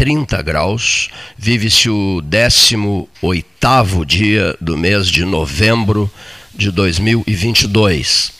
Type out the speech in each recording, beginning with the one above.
temperatura é de 30 graus. Vive-se o 18 dia do mês de novembro de 2022.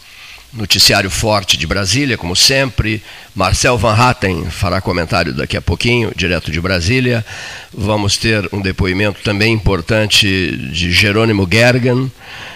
Noticiário forte de Brasília, como sempre. Marcel Van Hatten fará comentário daqui a pouquinho, direto de Brasília. Vamos ter um depoimento também importante de Jerônimo Gergen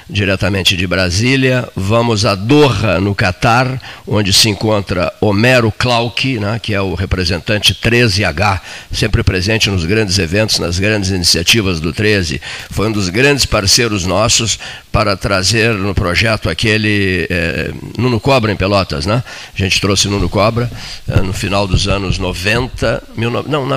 diretamente de Brasília. Vamos a Doha, no Catar, onde se encontra Homero Clark, né, que é o representante 13H, sempre presente nos grandes eventos, nas grandes iniciativas do 13. Foi um dos grandes parceiros nossos para trazer no projeto aquele é, Nuno Cobra em Pelotas. Né? A gente trouxe Nuno Cobra é, no final dos anos 90, mil, não, na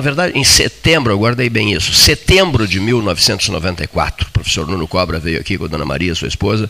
verdade, em setembro, eu guardei bem isso, setembro de 1994. O professor Nuno Cobra veio aqui com a dona Maria sua esposa,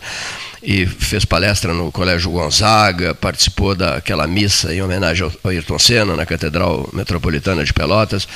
e fez palestra no Colégio Gonzaga, participou daquela missa em homenagem ao Ayrton Senna na Catedral Metropolitana de Pelotas.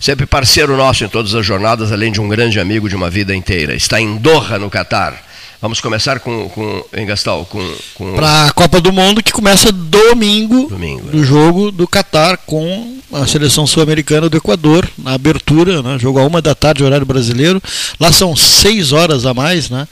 Sempre parceiro nosso em todas as jornadas, além de um grande amigo de uma vida inteira. Está em Doha, no Catar. Vamos começar com, com em Gastal, com, com... para a Copa do Mundo que começa domingo, domingo do é. jogo do Catar com a seleção sul-americana do Equador na abertura, né? jogo a uma da tarde horário brasileiro. Lá são seis horas a mais, né?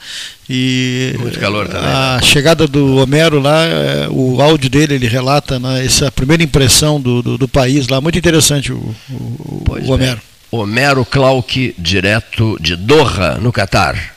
E Muito calor também. A né? chegada do Homero lá, é, o áudio dele, ele relata né, essa primeira impressão do, do, do país lá. Muito interessante o, o, o Homero. Homero Clark, direto de Doha, no Catar.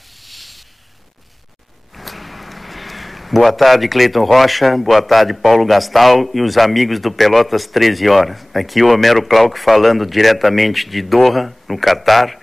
Boa tarde, Cleiton Rocha. Boa tarde, Paulo Gastal e os amigos do Pelotas 13 Horas. Aqui o Homero Clark falando diretamente de Doha, no Catar,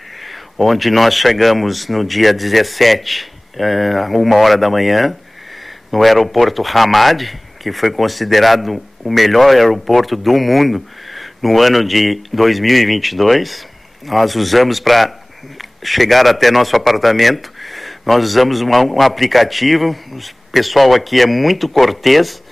onde nós chegamos no dia 17, a uh, uma hora da manhã, no aeroporto Hamad, que foi considerado o melhor aeroporto do mundo no ano de 2022. Nós usamos para chegar até nosso apartamento, nós usamos um, aplicativo, o pessoal aqui é muito cortês,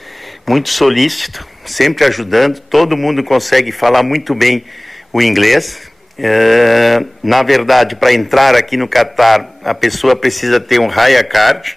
muito solícito, sempre ajudando. Todo mundo consegue falar muito bem o inglês. É, na verdade, para entrar aqui no Catar, a pessoa precisa ter um Raya Card.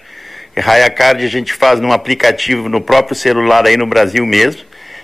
Raya Card a gente faz num aplicativo no próprio celular aí no Brasil mesmo.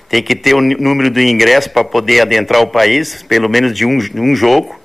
Tem que ter o número do ingresso para poder adentrar o país, pelo menos de um, um jogo.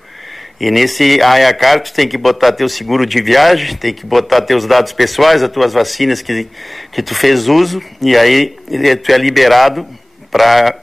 E nesse AIACAR tu tem que botar teu seguro de viagem, tem que botar teus dados pessoais, as tuas vacinas que, que tu fez uso, e aí tu é liberado para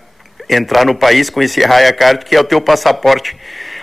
entrar no país com esse AIACAR, que é o teu passaporte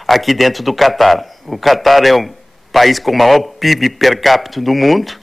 aqui dentro do Catar. O Catar é um país com o maior PIB per capita do mundo,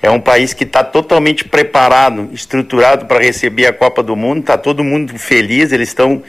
é um país que está totalmente preparado, estruturado para receber a Copa do Mundo, está todo mundo feliz, eles estão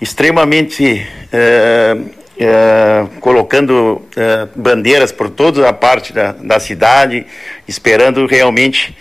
extremamente... Uh, é, colocando é, bandeiras por toda a parte da, da cidade, esperando realmente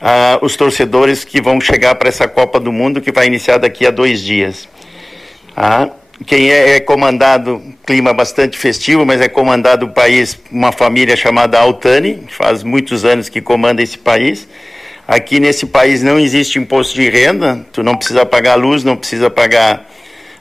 uh, os torcedores que vão chegar para essa Copa do Mundo que vai iniciar daqui a dois dias. Ah, quem é, é, comandado, clima bastante festivo, mas é comandado o país, uma família chamada Altani, faz muitos anos que comanda esse país. Aqui nesse país não existe imposto de renda, tu não precisa pagar luz, não precisa pagar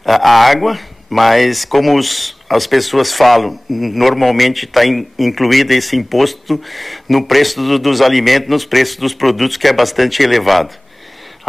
a, a água, mas como os, as pessoas falam, normalmente está in, incluído esse imposto no preço do, dos alimentos, nos preços dos produtos, que é bastante elevado.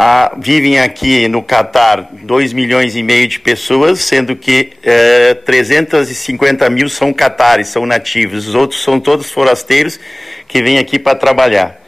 Ah, vivem aqui no Catar 2 milhões e meio de pessoas, sendo que eh, 350 mil são catares, são nativos, os outros são todos forasteiros que vêm aqui para trabalhar.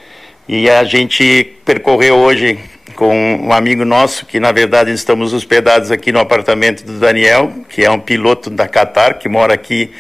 E a gente percorreu hoje com um amigo nosso, que na verdade estamos hospedados aqui no apartamento do Daniel, que é um piloto da Qatar, que mora aqui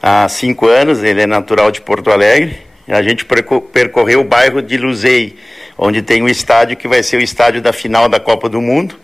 há cinco anos, ele é natural de Porto Alegre. E a gente percorreu o bairro de Luzei, onde tem o estádio que vai ser o estádio da final da Copa do Mundo.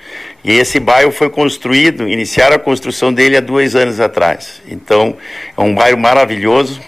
E esse bairro foi construído, iniciaram a construção dele há dois anos atrás. Então, é um bairro maravilhoso,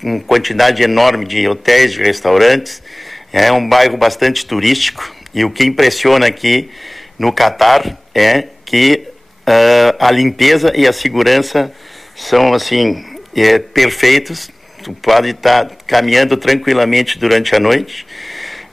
com quantidade enorme de hotéis, de restaurantes. É um bairro bastante turístico, e o que impressiona aqui no Catar é que uh, a limpeza e a segurança são assim é, perfeitos. Tu pode estar tá caminhando tranquilamente durante a noite.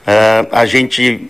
Uh, a gente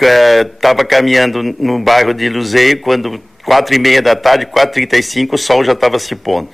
estava uh, caminhando no bairro de Luzeio quando quatro e meia da tarde, quatro trinta e cinco, o sol já estava se pondo.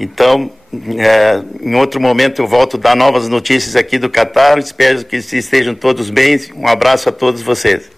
Então, é, em outro momento eu volto a dar novas notícias aqui do Catar. Espero que estejam todos bem. Um abraço a todos vocês.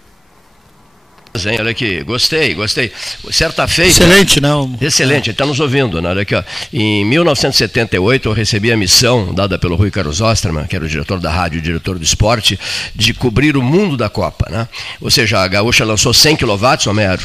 Hein, olha aqui, gostei, gostei. Certa feita. Excelente, não? Excelente, ele está nos ouvindo. Né? Olha aqui, ó. Em 1978, eu recebi a missão dada pelo Rui Carlos Osterman, que era o diretor da rádio e diretor do esporte, de cobrir o mundo da Copa. Né? Ou seja, a Gaúcha lançou 100 kW, Homero,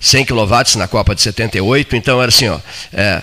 100 kW na Copa de 78, então era assim, ó. É,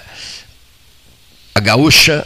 a Gaúcha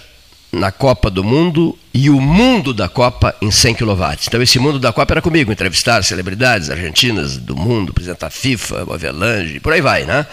na Copa do Mundo e o mundo da Copa em 100 kW. Então esse mundo da Copa era comigo, entrevistar celebridades argentinas do mundo, presidente da FIFA, Avelange, por aí vai, né?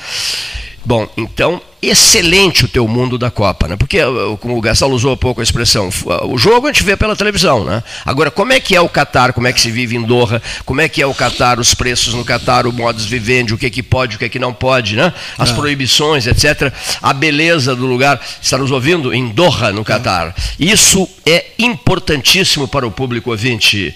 Bom, então excelente o teu mundo da Copa, né? Porque, como o Gastal usou um pouco a expressão, o jogo a gente vê pela televisão, né? Agora, como é que é o Catar, como é que se vive em Doha, como é que é o Catar, os preços no Catar, o modus vivendi, o que é que pode, o que é que não pode, né? As é. proibições, etc. A beleza do lugar, está nos ouvindo? Em Doha, no Catar. Isso é importantíssimo para o público ouvinte.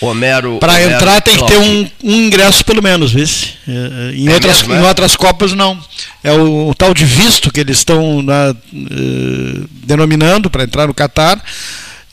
Homero. Para entrar tem que ter um, um, ingresso pelo menos, vice. É, é, em, é outras, mesmo, em outras Copas não. É o, o tal de visto visto que eles estão na, eh, denominando para entrar no Catar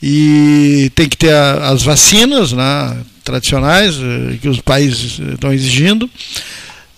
e tem que ter a, as vacinas né, tradicionais eh, que os países estão exigindo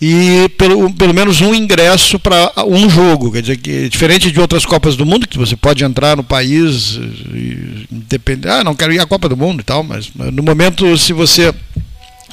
e pelo, pelo menos um ingresso para um jogo, quer dizer que diferente de outras Copas do Mundo que você pode entrar no país e depende, ah, não quero ir à Copa do Mundo e tal, mas no momento se você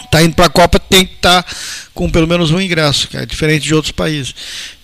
está indo para a Copa tem que estar tá com pelo menos um ingresso, que é diferente de outros países.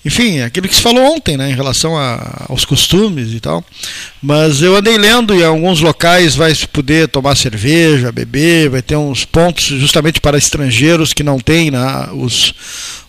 Enfim, é aquilo que se falou ontem, né, em relação a, aos costumes e tal. Mas eu andei lendo e em alguns locais vai se poder tomar cerveja, beber, vai ter uns pontos justamente para estrangeiros que não têm né, os,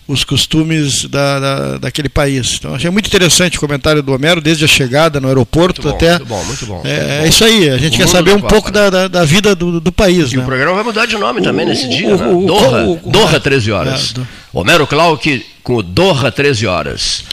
os costumes da, da, daquele país. Então achei muito interessante o comentário do Homero, desde a chegada no aeroporto muito até. Muito bom, muito bom. É, é isso aí, a gente o quer saber um pouco da, da, da, vida do, do país. E né? o programa vai mudar de nome também o, nesse dia, o, né? Doha, Doha 13 horas. É, do... Homero Clark com o Doha 13 horas.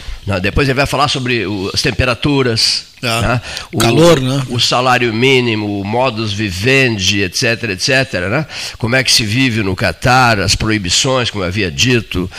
Depois ele vai falar sobre as temperaturas, é, né? o, calor, né? o salário mínimo, o modus vivendi, etc, etc. Né? Como é que se vive no Catar, as proibições, como eu havia dito,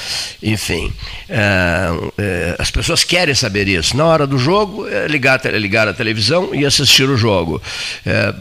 enfim. É, é, as pessoas querem saber isso. Na hora do jogo, é ligar, ligar a televisão e assistir o jogo. É,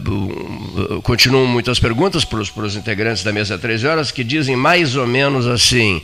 continuam muitas perguntas para os integrantes da mesa 13 horas que dizem mais ou menos assim.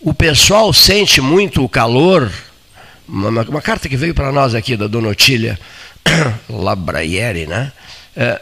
O pessoal sente muito o calor. Uma, uma carta que veio para nós aqui da Dona Otília Labraieri, né? É,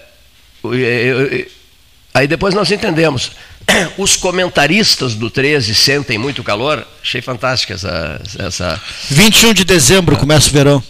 aí depois nós entendemos. Os comentaristas do 13 sentem muito calor. Achei fantástica essa. essa 21 de dezembro ah, começa o verão.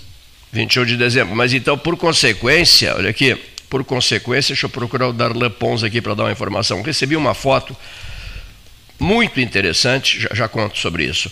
21 de dezembro. Mas então, por consequência, olha aqui, por consequência, deixa eu procurar o Darlan Pons aqui para dar uma informação. Recebi uma foto muito interessante, já, já conto sobre isso.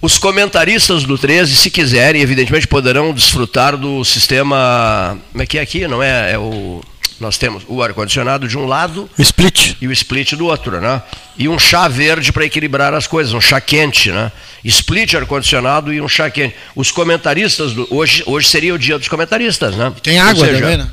Os comentaristas do 13, se quiserem, evidentemente poderão desfrutar do sistema. Como é que é aqui? Não é? é o, nós temos o ar-condicionado de um lado. O split. E o split do outro, né? E um chá verde para equilibrar as coisas, um chá quente, né? Split, ar-condicionado e um chá quente. Os comentaristas, do, hoje, hoje seria o dia dos comentaristas, né? E tem água seja, também, né?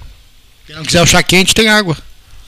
Quem não quiser o chá quente, tem água.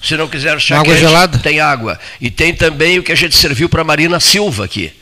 Se não quiser chá água quente, gelada? tem água. E tem também o que a gente serviu para Marina Silva aqui.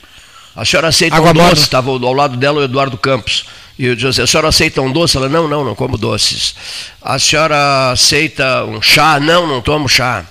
A senhora aceita água um doce? Estava ao lado dela o Eduardo Campos. E eu disse a senhora aceita um doce? Ela, não, não, não como doces. A senhora aceita um chá? Não, não tomo chá.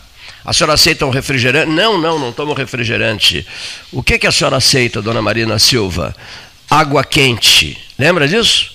A senhora aceita um refrigerante? Não, não, não tomo refrigerante. O que, que a senhora aceita, dona Marina Silva? Água quente. Lembra disso?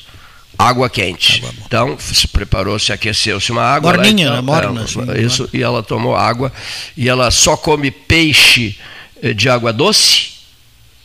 Água quente. Água então, se preparou, se aqueceu-se uma água. Morninha, então, né? Morna. É, isso, e ela tomou água. E ela só come peixe eh, de água doce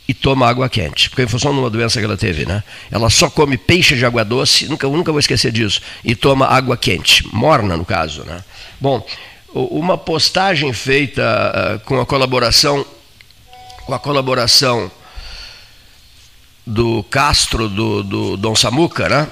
e toma água quente. Porque em função de uma doença que ela teve, né? Ela só come peixe de água doce, nunca, nunca vou esquecer disso, e toma água quente. Morna, no caso, né? Bom, uma postagem feita uh, com a colaboração com a colaboração do Castro, do, do Dom Samuca, né?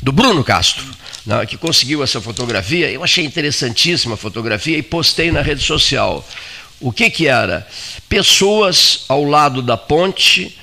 do Bruno Castro, né? que conseguiu essa fotografia. Eu achei interessantíssima a fotografia e postei na rede social. O que, que era? Pessoas ao lado da ponte,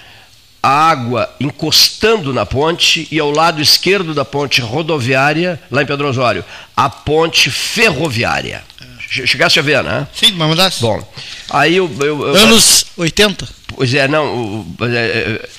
a água encostando na ponte e ao lado esquerdo da ponte rodoviária, lá em Pedro Osório, a ponte ferroviária. Chegasse a ver, né? Sim, mas mandasse. Bom, aí eu, eu, eu Anos 80? Pois é, não. É, é,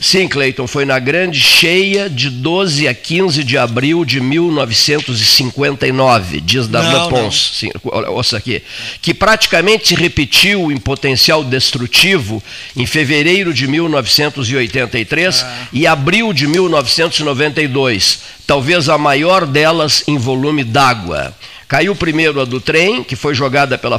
Sim, Cleiton, foi na grande cheia de 12 a 15 de abril de 1959, diz Darlan Pons. Sim, ouça aqui. Que praticamente se repetiu em potencial destrutivo em fevereiro de 1983 ah. e abril de 1992, talvez a maior delas em volume d'água. Caiu primeiro a do trem, que foi jogada pela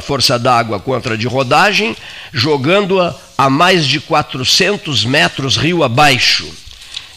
força d'água contra a de rodagem, jogando-a a mais de 400 metros rio abaixo.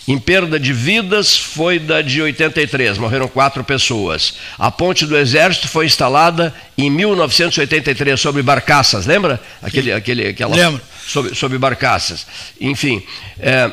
Em perda de vidas foi da de 83, morreram quatro pessoas. A ponte do Exército foi instalada em 1983 sobre barcaças, lembra? Aquele, aquele, aquela, Lembro. Sobre, sobre barcaças. Enfim, é,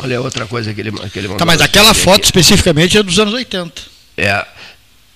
olha outra coisa que ele, que ele mandou. Tá, mas aquela foto aqui. especificamente é dos anos 80. É,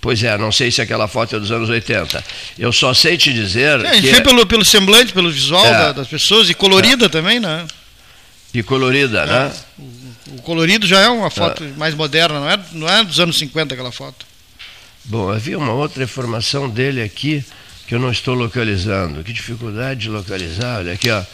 Pois é, não sei se aquela foto é dos anos 80. Eu só sei te dizer. É, que... pelo, pelo semblante, pelo visual é. das pessoas, e colorida é. também, né? E colorida, é. né? O, o, colorido já é uma foto é. mais moderna, não é, não é dos anos 50 aquela foto. Bom, havia uma outra informação dele aqui que eu não estou localizando. Que dificuldade de localizar. Olha aqui, ó.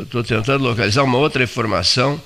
Estou tentando localizar uma outra informação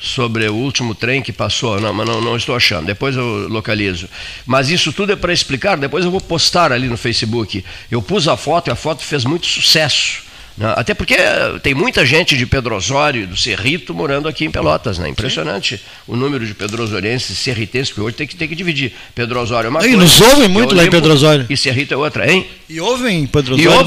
sobre o último trem que passou, não, mas não, não estou achando, depois eu localizo. Mas isso tudo é para explicar, depois eu vou postar ali no Facebook. Eu pus a foto e a foto fez muito sucesso. Né? Até porque tem muita gente de Pedro Osório, do Cerrito, morando aqui em Pelotas. Né? Impressionante Sim. o número de pedrosorienses e serritenses, que hoje tem que, tem que dividir. Pedro Osório é uma e coisa. nos ouvem muito lá em Pedro Osório. E Cerrito é outra, hein? E ouvem Pedro Osório. E ouvem,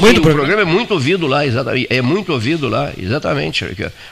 muito o programa. programa é muito ouvido lá, exatamente. É muito ouvido lá, exatamente.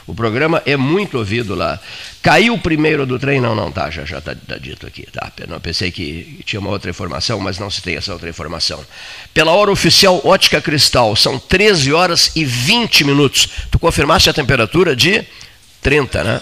O programa é muito ouvido lá. Caiu o primeiro do trem? Não, não, tá, já está tá, dito aqui. Tá, não, pensei que tinha uma outra informação, mas não se tem essa outra informação. Pela hora oficial Ótica Cristal, são 13 horas e 20 minutos. Tu confirmaste a temperatura de 30, né?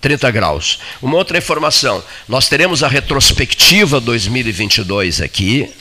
30 graus. Uma outra informação: nós teremos a retrospectiva 2022 aqui,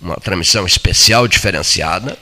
uma transmissão especial diferenciada.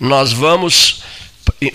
Nós vamos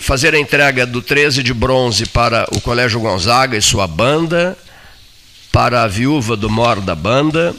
fazer a entrega do 13 de bronze para o Colégio Gonzaga e sua banda, para a viúva do mor da banda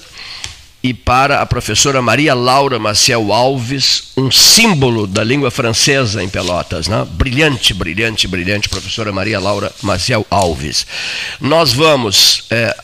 e para a professora Maria Laura Maciel Alves, um símbolo da língua francesa em Pelotas, né? brilhante, brilhante, brilhante, professora Maria Laura Maciel Alves. Nós vamos, é,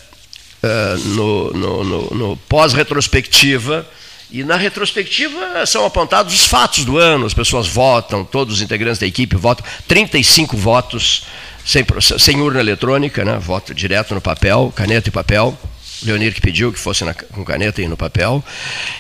é, no, no, no, no pós-retrospectiva, e na retrospectiva são apontados os fatos do ano, as pessoas votam, todos os integrantes da equipe votam, 35 votos sem, sem urna eletrônica, né? voto direto no papel, caneta e papel. Leonir que pediu que fosse na, com caneta e no papel.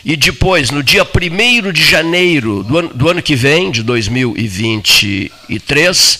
E depois, no dia 1 de janeiro do ano, do ano que vem, de 2023,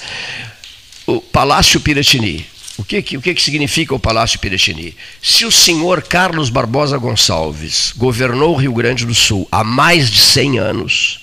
o Palácio Piratini o que, o que, significa o Palácio Piratini? Se o senhor Carlos Barbosa Gonçalves governou o Rio Grande do Sul há mais de 100 anos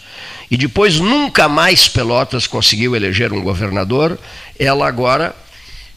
e depois nunca mais Pelotas conseguiu eleger um governador, ela agora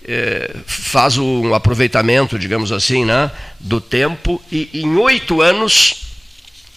é, faz um aproveitamento, digamos assim, né, do tempo e em oito anos,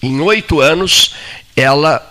em oito anos, ela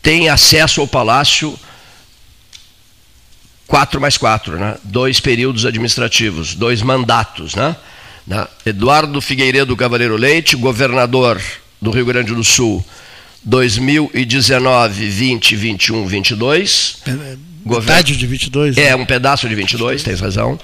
tem acesso ao palácio 4 mais 4, né? dois períodos administrativos, dois mandatos. Né? né? Eduardo Figueiredo Cavaleiro Leite, governador do Rio Grande do Sul, 2019, 20, 21, 22. Metade de 22. Né? É, um pedaço de 22, tens razão.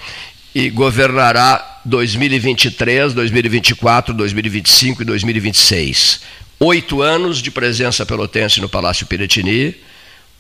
E governará 2023, 2024, 2025 e 2026. Oito anos de presença pelotense no Palácio Piratini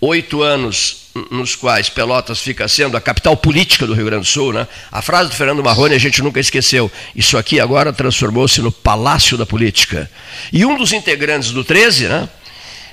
oito anos nos quais Pelotas fica sendo a capital política do Rio Grande do Sul, né? a frase do Fernando Marrone a gente nunca esqueceu. Isso aqui agora transformou-se no Palácio da Política. E um dos integrantes do 13 né,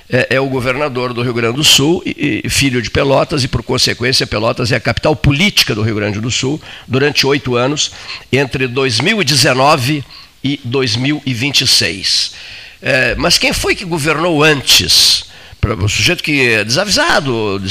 é, é, o governador do Rio Grande do Sul, filho de Pelotas, e por consequência Pelotas é a capital política do Rio Grande do Sul durante oito anos, entre 2019 e 2026. É, mas quem foi que governou antes? Para o sujeito que é desavisado,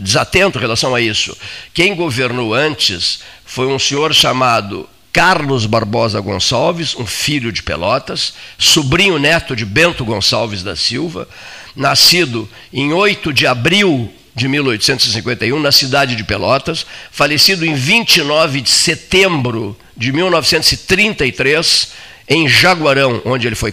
desatento em relação a isso. Quem governou antes foi um senhor chamado Carlos Barbosa Gonçalves, um filho de Pelotas, sobrinho neto de Bento Gonçalves da Silva, nascido em 8 de abril de 1851 na cidade de Pelotas, falecido em 29 de setembro de 1933 em Jaguarão, onde ele foi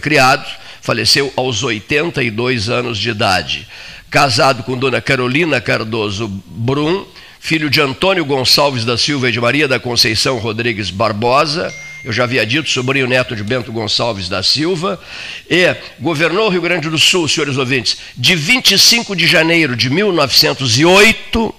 criado faleceu aos 82 anos de idade. Casado com Dona Carolina Cardoso Brum, filho de Antônio Gonçalves da Silva e de Maria da Conceição Rodrigues Barbosa, eu já havia dito, sobrinho neto de Bento Gonçalves da Silva, e governou o Rio Grande do Sul, senhores ouvintes, de 25 de janeiro de 1908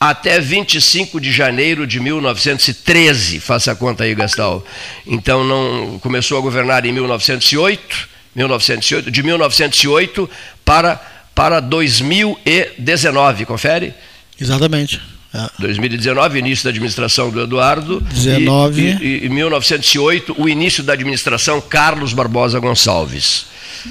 até 25 de janeiro de 1913. Faça a conta aí, Gastal. Então não começou a governar em 1908, 1908 de 1908 para para 2019, confere? Exatamente. É. 2019, início da administração do Eduardo. 19. E, em 1908, o início da administração Carlos Barbosa Gonçalves.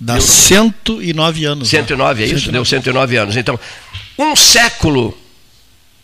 Dá 109 anos. 109, né? é isso? 109. Deu 109 anos. Então, um século,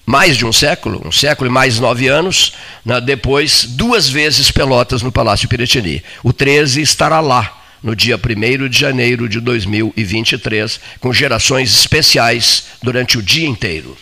mais de um século, um século e mais nove anos, né, depois, duas vezes Pelotas no Palácio Piratini. O 13 estará lá no dia 1 de janeiro de 2023, com gerações especiais durante o dia inteiro.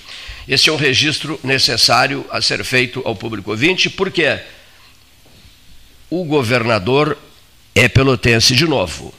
Esse é um registro necessário a ser feito ao público ouvinte, porque o governador é pelotense de novo.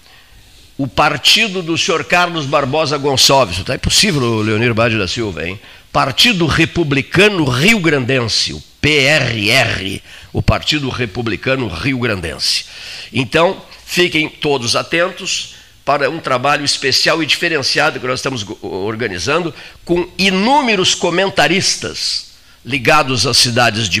O partido do senhor Carlos Barbosa Gonçalves, está impossível, Leonir Bade da Silva, hein? Partido Republicano Rio Grandense, o PRR, o Partido Republicano Rio Grandense. Então, fiquem todos atentos para um trabalho especial e diferenciado que nós estamos organizando, com inúmeros comentaristas ligados às cidades de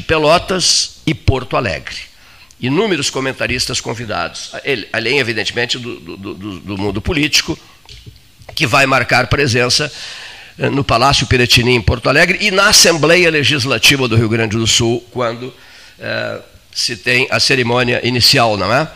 Pelotas e Porto Alegre. Inúmeros comentaristas convidados, além, evidentemente, do, do, do, do mundo político, que vai marcar presença eh, no Palácio Piratini, em Porto Alegre, e na Assembleia Legislativa do Rio Grande do Sul, quando eh, se tem a cerimônia inicial, não é?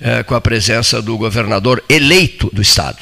Eh, com a presença do governador eleito do Estado.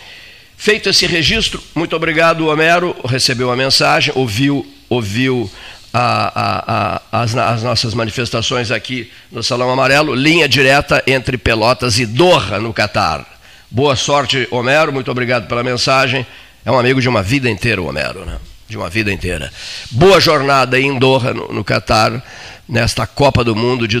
Feito esse registro, muito obrigado, Homero. Recebeu a mensagem, ouviu, ouviu a, a, a, as, as, nossas manifestações aqui no Salão Amarelo, linha direta entre Pelotas e Doha, no Catar. Boa sorte, Homero, muito obrigado pela mensagem. É um amigo de uma vida inteira, Homero, né? de uma vida inteira. Boa jornada em Doha, no, no Catar, nesta Copa do Mundo de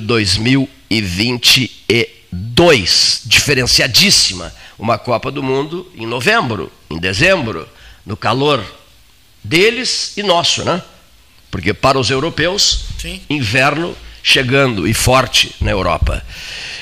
2021. 2, diferenciadíssima, uma Copa do Mundo em novembro, em dezembro, no calor deles e nosso, né? Porque para os europeus, Sim. inverno chegando e forte na Europa.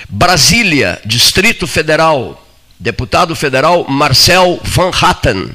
Brasília, Distrito Federal, deputado federal Marcel Van Hatten.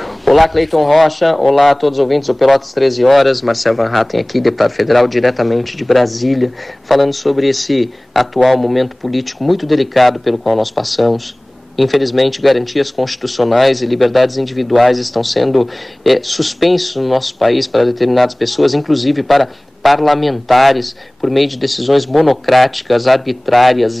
Olá, Cleiton Rocha. Olá a todos os ouvintes do Pelotas 13 Horas. Marcelo Van Hatten aqui, deputado federal, diretamente de Brasília, falando sobre esse atual momento político muito delicado pelo qual nós passamos. Infelizmente, garantias constitucionais e liberdades individuais estão sendo é, suspensos no nosso país para determinadas pessoas, inclusive para parlamentares, por meio de decisões monocráticas, arbitrárias,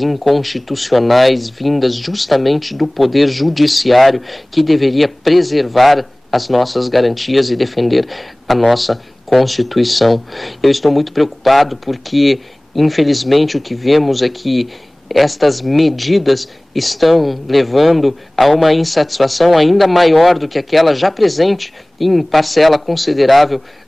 inconstitucionais, vindas justamente do poder judiciário que deveria preservar as nossas garantias e defender a nossa Constituição. Eu estou muito preocupado porque, infelizmente, o que vemos é que estas medidas estão levando a uma insatisfação ainda maior do que aquela já presente em parcela considerável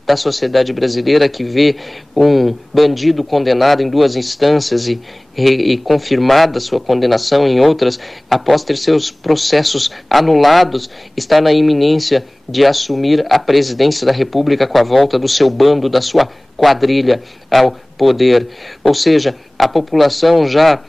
da sociedade brasileira que vê um bandido condenado em duas instâncias e, e, confirmada sua condenação em outras, após ter seus processos anulados, está na iminência de assumir a presidência da República com a volta do seu bando, da sua quadrilha ao poder. Ou seja, a população já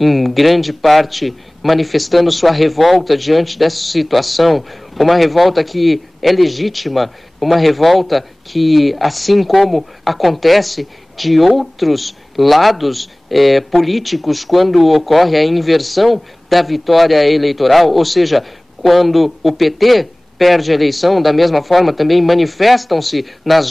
em grande parte manifestando sua revolta diante dessa situação, uma revolta que é legítima, uma revolta que, assim como acontece de outros lados eh, políticos quando ocorre a inversão da vitória eleitoral, ou seja, quando o PT perde a eleição, da mesma forma também manifestam-se nas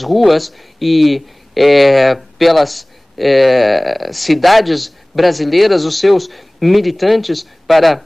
ruas e eh, pelas eh, cidades brasileiras, os seus militantes, para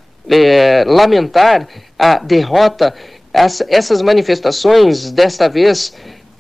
lamentar a derrota. As, essas manifestações, desta vez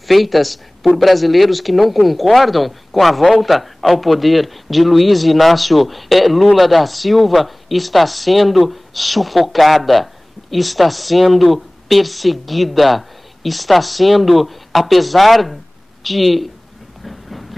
feitas por brasileiros que não concordam com a volta ao poder de Luiz Inácio é, Lula da Silva, está sendo sufocada, está sendo perseguida, está sendo, apesar de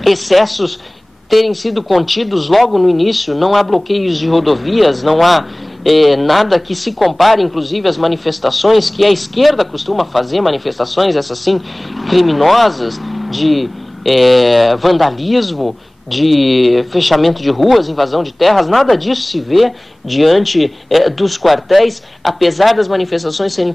excessos terem sido contidos logo no início, não há bloqueios de rodovias, não há é, nada que se compare, inclusive, às manifestações que a esquerda costuma fazer, manifestações essas assim criminosas de é, vandalismo, de fechamento de ruas, invasão de terras, nada disso se vê diante é, dos quartéis. Apesar das manifestações serem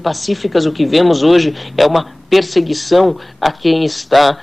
pacíficas, o que vemos hoje é uma perseguição a quem está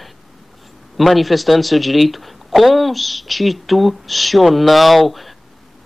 manifestando seu direito constitucional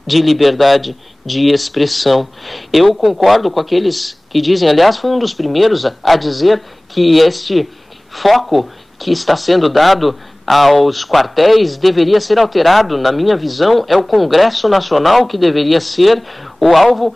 de liberdade de expressão. Eu concordo com aqueles que dizem, aliás, foi um dos primeiros a, a dizer que este foco que está sendo dado aos quartéis deveria ser alterado. Na minha visão, é o Congresso Nacional que deveria ser o alvo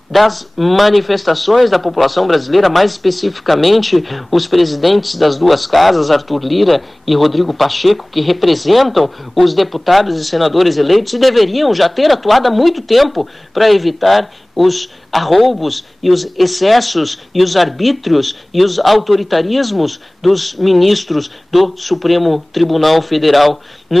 das manifestações da população brasileira, mais especificamente os presidentes das duas casas, Arthur Lira e Rodrigo Pacheco, que representam os deputados e senadores eleitos e deveriam já ter atuado há muito tempo para evitar os arroubos e os excessos e os arbítrios e os autoritarismos dos ministros do Supremo Tribunal Federal. No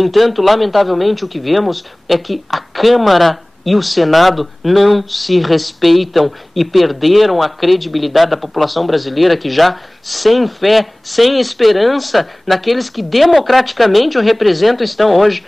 entanto, lamentavelmente, o que vemos é que a Câmara e o Senado não se respeitam e perderam a credibilidade da população brasileira que já sem fé, sem esperança naqueles que democraticamente o representam estão hoje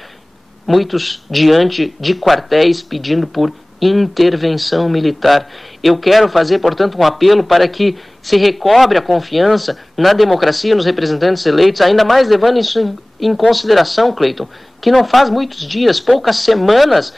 muitos diante de quartéis pedindo por intervenção militar. Eu quero fazer, portanto, um apelo para que se recobre a confiança na democracia, nos representantes eleitos, ainda mais levando isso em, em consideração, Cleiton, que não faz muitos dias, poucas semanas,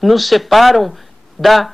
nos separam da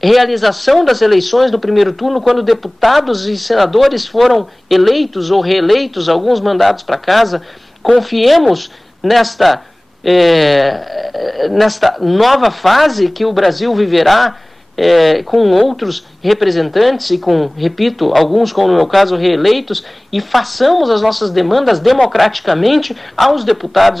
realização das eleições do primeiro turno, quando deputados e senadores foram eleitos ou reeleitos, alguns mandados para casa. Confiemos nesta, é, nesta nova fase que o Brasil viverá é, com outros representantes e com, repito, alguns, como no meu caso, reeleitos, e façamos as nossas demandas democraticamente aos deputados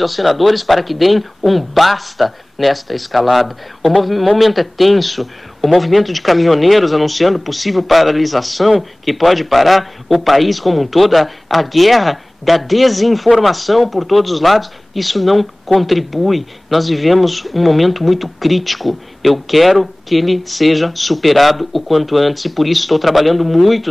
e aos senadores para que deem um basta nesta escalada. O momento é tenso. O movimento de caminhoneiros anunciando possível paralisação que pode parar o país como um todo, a, a guerra da desinformação por todos os lados, isso não contribui. Nós vivemos um momento muito crítico. Eu quero que ele seja superado o quanto antes e por isso estou trabalhando muito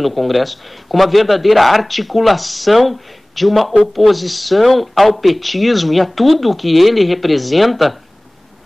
no Congresso com uma verdadeira articulação de uma oposição ao petismo e a tudo o que ele representa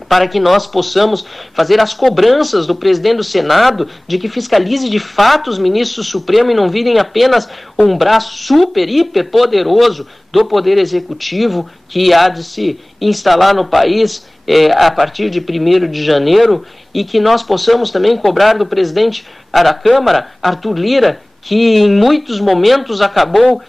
para que nós possamos fazer as cobranças do presidente do Senado de que fiscalize de fato os ministros Supremo e não virem apenas um braço super, hiper poderoso do Poder Executivo que há de se instalar no país é, a partir de 1 de janeiro e que nós possamos também cobrar do presidente da Câmara, Arthur Lira, que em muitos momentos acabou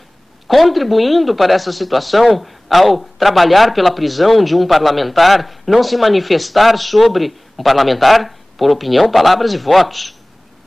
contribuindo para essa situação, ao trabalhar pela prisão de um parlamentar, não se manifestar sobre um parlamentar por opinião, palavras e votos.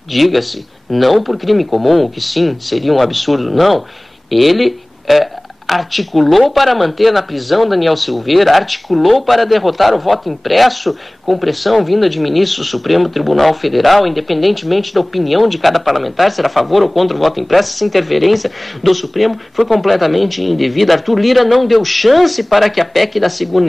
Diga-se, não por crime comum, que sim seria um absurdo, não. Ele é, articulou para manter na prisão Daniel Silveira, articulou para derrotar o voto impresso com pressão vinda de ministro do Supremo Tribunal Federal, independentemente da opinião de cada parlamentar, ser a favor ou contra o voto impresso, essa interferência do Supremo foi completamente indevida. Arthur Lira não deu chance para que a PEC da segunda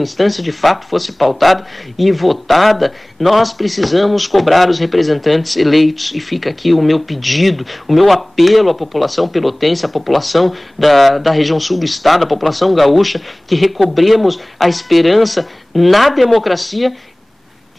instância de fato fosse pautada e votada. Nós precisamos cobrar os representantes eleitos e fica aqui o meu pedido, o meu apelo à população pelotense, à população da, da região sul do Estado, a população gaúcha, que recobremos a esperança na democracia,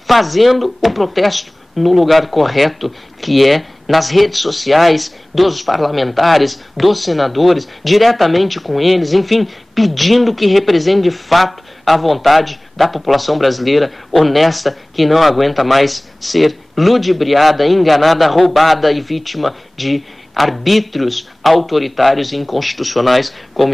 fazendo o protesto no lugar correto, que é nas redes sociais dos parlamentares, dos senadores, diretamente com eles, enfim, pedindo que represente de fato a vontade da população brasileira honesta que não aguenta mais ser ludibriada, enganada, roubada e vítima de arbítrios autoritários e inconstitucionais, como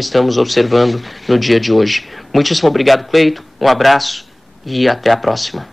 estamos observando no dia de hoje. Muitíssimo obrigado, Cleito. Um abraço e até a próxima.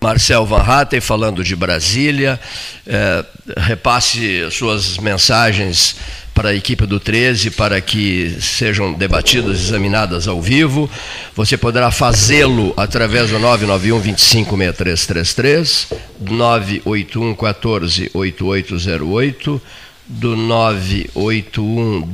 Marcel Van falando de Brasília. É, repasse suas mensagens para a equipe do 13 para que sejam debatidas, examinadas ao vivo. Você poderá fazê-lo através do 991 256333, 981 14 8808 do 981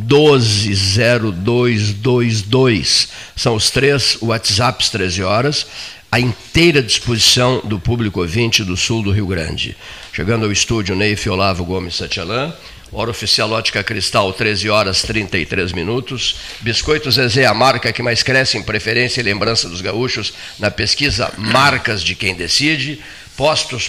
120222. São os três WhatsApps 13 horas à inteira disposição do público ouvinte do sul do Rio Grande. Chegando ao estúdio, Neif Olavo Gomes Satialan, Hora oficial Ótica Cristal, 13 horas 33 minutos. Biscoito Zezé, a marca que mais cresce em preferência e lembrança dos gaúchos na pesquisa Marcas de Quem Decide. Postos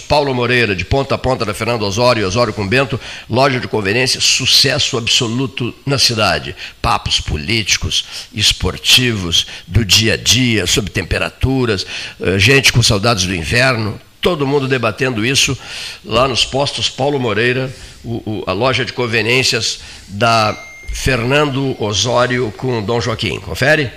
Paulo Moreira, de ponta a ponta da Fernando Osório e Osório com Bento, loja de conveniência, sucesso absoluto na cidade. Papos políticos, esportivos, do dia a dia, sobre temperaturas, eh, gente com saudades do inverno, todo mundo debatendo isso lá nos postos Paulo Moreira, o, o, a loja de conveniências da Fernando Osório com Dom Joaquim. Confere?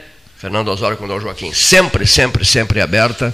Fernando Osório com Dom Joaquim. Sempre, sempre, sempre aberta.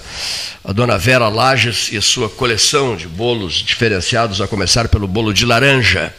A dona Vera Lages e sua coleção de bolos diferenciados, a começar pelo bolo de laranja.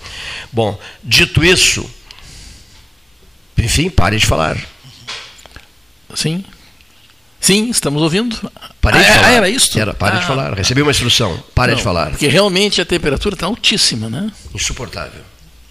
Bom, dito isso, enfim, pare de falar. Sim. Sim, estamos ouvindo. Parei de ah, falar. Ah, era isso? Era, pare ah. de falar. Recebi uma instrução. Pare Não, de falar. Porque realmente a temperatura está altíssima, né? Insuportável.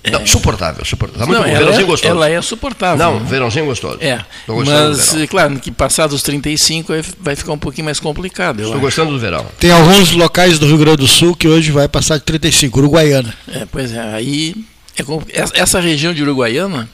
É. Não, suportável, suportável. Tá muito Não, bom. ela, Verãozinho é, gostoso. ela é suportável. Não, né? verãozinho gostoso. É, Tô gostando do mas verão. claro que passados os 35 aí vai ficar um pouquinho mais complicado. Estou acho. gostando do verão. Tem alguns locais do Rio Grande do Sul que hoje vai passar de 35, Uruguaiana. É, pois é, aí é essa região de Uruguaiana,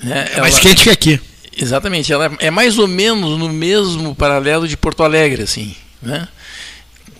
né, É mais ela- quente que aqui. Exatamente, ela é mais ou menos no mesmo paralelo de Porto Alegre, assim, né?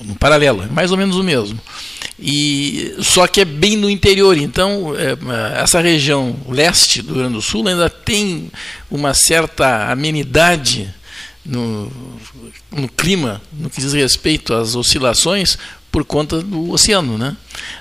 No paralelo, é mais ou menos o mesmo. E só que é bem no interior, então é, essa região leste do Rio Grande do Sul ainda tem uma certa amenidade no, no clima, no que diz respeito às oscilações por conta do oceano, né?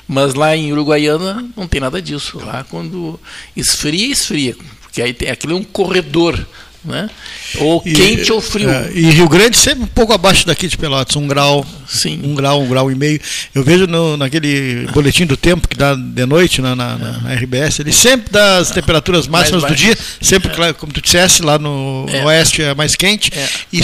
Mas lá em Uruguaiana não tem nada disso. Lá quando esfria, esfria, porque aí tem, aquilo é um corredor, né? Ou E, quente ou frio. é, e Rio Grande sempre um pouco abaixo daqui de Pelotas, um grau, Sim. um grau, um grau e meio. Eu vejo no, naquele boletim do tempo que dá de noite na, na, na- na RBS, ele sempre dá as temperaturas máximas do dia, sempre, claro, como tu dissesse, lá no, É. no oeste é mais quente, É. e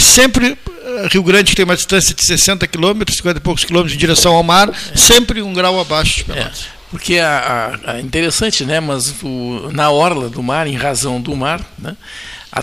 sempre eh, Rio Grande, que tem uma distância de 60 quilômetros, 50 e poucos quilômetros em direção ao mar, sempre um grau abaixo de É, Pelotas. Porque a- interessante, né? Mas o- na orla do mar, em razão do mar, né?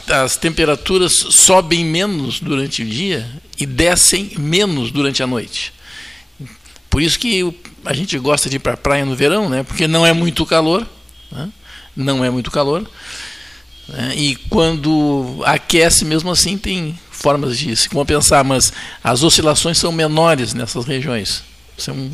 as temperaturas sobem menos durante o dia e descem menos durante a noite. Por isso que a gente gosta de ir para a praia no verão, né? Porque não é muito calor, né? não é muito calor. né? E quando aquece mesmo assim tem formas de se compensar, mas as oscilações são menores nessas regiões. São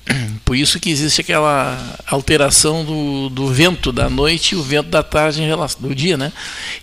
por isso que existe aquela alteração do, do vento da noite e o vento da tarde relação do dia, né?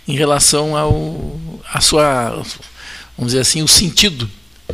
Em relação ao a sua vamos dizer assim, o sentido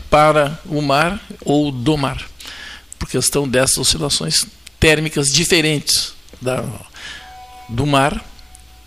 para o mar ou do mar, por questão dessas oscilações térmicas diferentes da, do mar,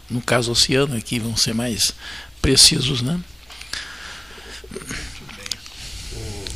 no caso oceano aqui vão ser mais precisos, né?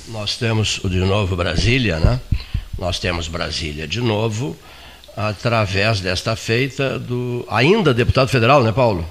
Nós temos o de novo Brasília, né? Nós temos Brasília de novo, através desta feita do ainda deputado federal, né, Paulo?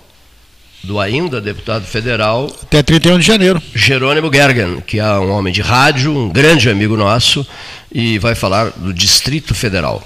Do ainda deputado federal Até 31 de janeiro. Jerônimo Gergen, que é um homem de rádio, um grande amigo nosso, e vai falar do Distrito Federal.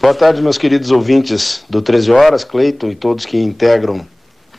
Boa tarde, meus queridos ouvintes do 13 Horas, Cleiton e todos que integram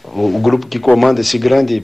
o, o grupo que comanda esse grande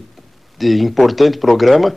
e importante programa.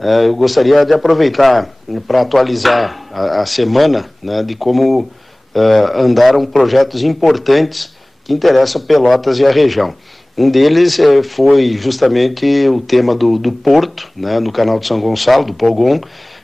Eh, eu gostaria de aproveitar para atualizar a, a semana né, de como eh, andaram projetos importantes que interessam Pelotas e a região. Um deles eh, foi justamente o tema do, do Porto, né, no canal de São Gonçalo, do Polgon.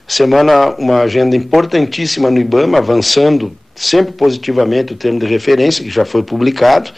Semana, uma agenda importantíssima no IBAMA, avançando sempre positivamente o termo de referência, que já foi publicado.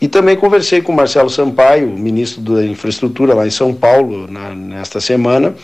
E também conversei com Marcelo Sampaio, ministro da Infraestrutura lá em São Paulo, na, nesta semana,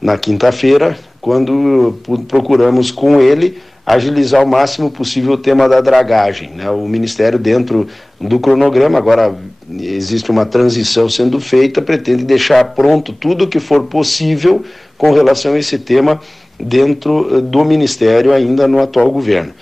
na quinta-feira, quando procuramos com ele agilizar o máximo possível o tema da dragagem. Né? O Ministério, dentro do cronograma, agora existe uma transição sendo feita, pretende deixar pronto tudo o que for possível com relação a esse tema dentro eh, do Ministério, ainda no atual governo.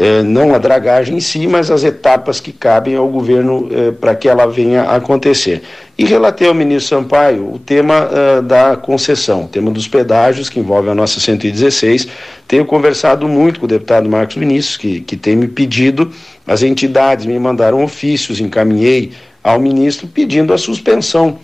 Eh, não a dragagem em si, mas as etapas que cabem ao governo eh, para que ela venha a acontecer. E relatei ao ministro Sampaio o tema eh, da concessão, o tema dos pedágios, que envolve a nossa 116. Tenho conversado muito com o deputado Marcos Vinícius, que, que tem me pedido, as entidades me mandaram ofícios, encaminhei ao ministro pedindo a suspensão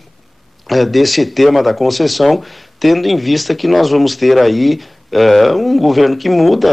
é, desse tema da concessão, tendo em vista que nós vamos ter aí é, um governo que muda,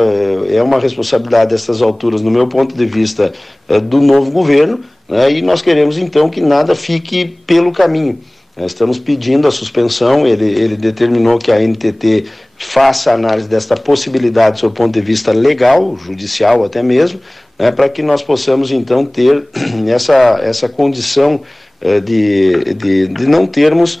é uma responsabilidade dessas alturas, no meu ponto de vista, é, do novo governo, né, e nós queremos então que nada fique pelo caminho. Estamos pedindo a suspensão, ele, ele determinou que a NTT faça análise desta possibilidade do ponto de vista legal, judicial até mesmo, né, para que nós possamos então ter essa, essa condição eh, de, de, de não termos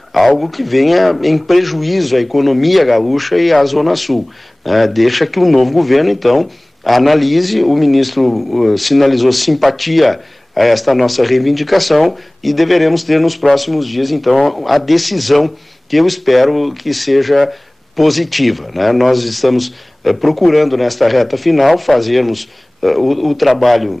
algo que venha em prejuízo à economia gaúcha e à Zona Sul. Né, deixa que o novo governo então analise, o ministro uh, sinalizou simpatia a esta nossa reivindicação e deveremos ter nos próximos dias, então, a decisão que eu espero que seja positiva. Né? Nós estamos eh, procurando, nesta reta final, fazermos eh, o, o, trabalho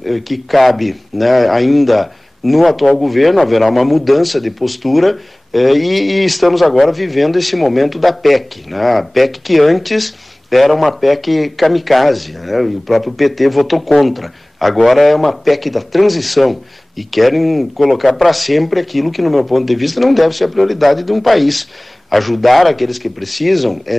eh, que cabe né, ainda no atual governo, haverá uma mudança de postura e, e, estamos agora vivendo esse momento da PEC. Né? A PEC que antes era uma PEC kamikaze, né? e o próprio PT votou contra. Agora é uma PEC da transição e querem colocar para sempre aquilo que, no meu ponto de vista, não deve ser a prioridade de um país. Ajudar aqueles que precisam é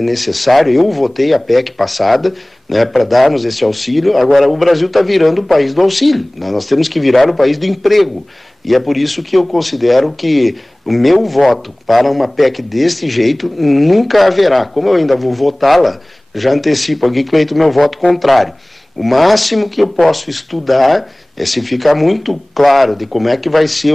necessário. Eu votei a PEC passada né, para darmos esse auxílio. Agora, o Brasil está virando o país do auxílio. Né? Nós temos que virar o país do emprego. E é por isso que eu considero que o meu voto para uma PEC desse jeito nunca haverá. Como eu ainda vou votá-la, já antecipo aqui, Cleito, meu voto contrário. O máximo que eu posso estudar é se ficar muito claro de como é que vai ser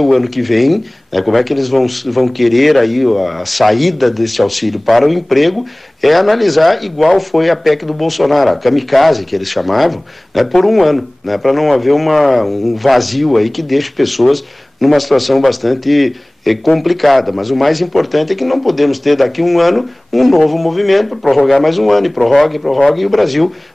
o ano que vem, né, como é que eles vão, vão querer aí a saída desse auxílio para o emprego, é analisar igual foi a PEC do Bolsonaro, a kamikaze que eles chamavam, né, por um ano, né, para não haver uma, um vazio aí que deixe pessoas numa situação bastante complicada, mas o mais importante é que não podemos ter daqui um ano um novo movimento, prorrogar mais um ano, e prorroga, e prorroga, e o Brasil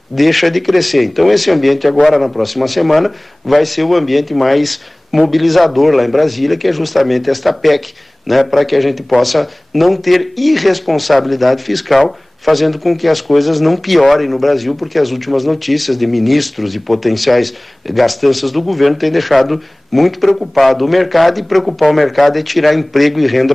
deixa de crescer. Então, esse ambiente agora, na próxima semana, vai ser o ambiente mais mobilizador lá em Brasília, que é justamente esta PEC, né, para que a gente possa não ter irresponsabilidade fiscal fazendo com que as coisas não piorem no Brasil, porque as últimas notícias de ministros e potenciais gastanças do governo têm deixado muito preocupado o mercado, e preocupar o mercado é tirar emprego e renda,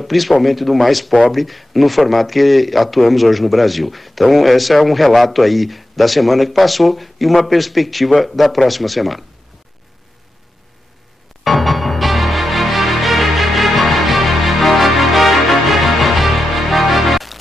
principalmente do mais pobre, no formato que atuamos hoje no Brasil. Então, esse é um relato aí da semana que passou e uma perspectiva da próxima semana.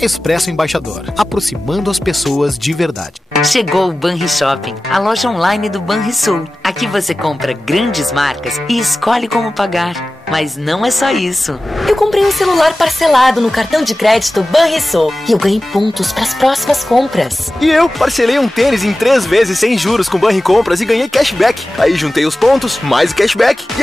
Expresso Embaixador, aproximando as pessoas de verdade. Chegou o Banri Shopping, a loja online do Banrisul. Aqui você compra grandes marcas e escolhe como pagar. Mas não é só isso. Eu comprei um celular parcelado no cartão de crédito Banrisul e eu ganhei pontos para as próximas compras. E eu parcelei um tênis em três vezes sem juros com Banri Compras e ganhei cashback. Aí juntei os pontos, mais o cashback e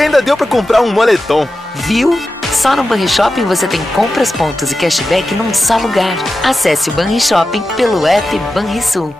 ainda deu para comprar um moletom. Viu? Só no Banri Shopping você tem compras, pontos e cashback num só lugar. Acesse o Banri Shopping pelo app Banrisul.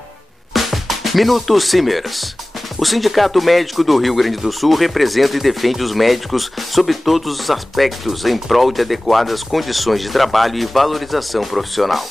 Minuto Simers. O Sindicato Médico do Rio Grande do Sul representa e defende os médicos sob todos os aspectos em prol de adequadas condições de trabalho e valorização profissional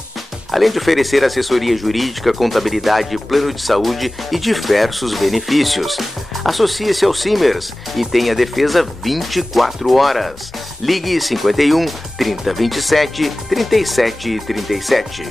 além de oferecer assessoria jurídica, contabilidade, plano de saúde e diversos benefícios. Associe-se ao Simers e tenha defesa 24 horas. Ligue 51 3027 3737.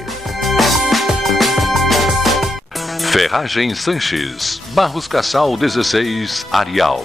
Ferragem Sanches, Barros Cassal 16, Arial.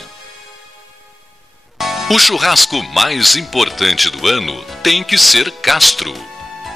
O churrasco mais importante do ano tem que ser Castro.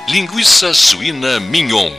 Linguiça suína mignon.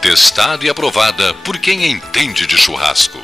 Testada e aprovada por quem entende de churrasco.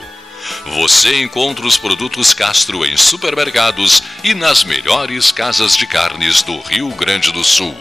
Você encontra os produtos Castro em supermercados e nas melhores casas de carnes do Rio Grande do Sul.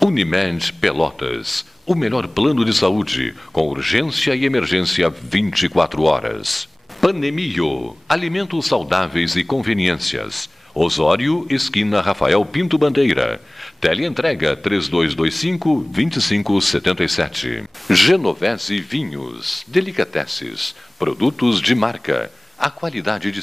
Unimed Pelotas. O melhor plano de saúde, com urgência e emergência 24 horas. Panemio. Alimentos saudáveis e conveniências Osório, esquina Rafael Pinto Bandeira. Teleentrega 3225-2577. Genovese Vinhos, Delicateces, produtos de marca, a qualidade de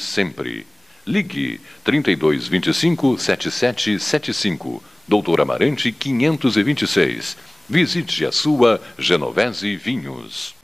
sempre. Ligue 3225-7775, Doutor Amarante 526. Visite a sua Genovese Vinhos.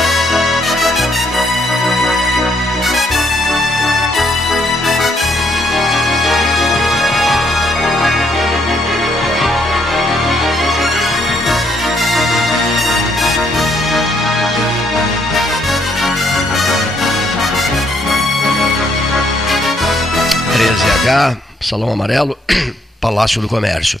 13H, Salão Amarelo, Palácio do Comércio.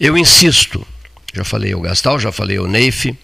Eu insisto, já falei ao Gastal, já falei ao Neif,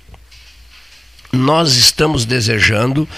nós estamos desejando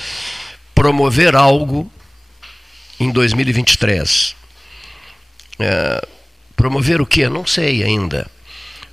promover algo em 2023. É, promover o quê? Não sei ainda.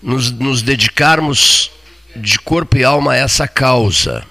Nos, nos dedicarmos de corpo e alma a essa causa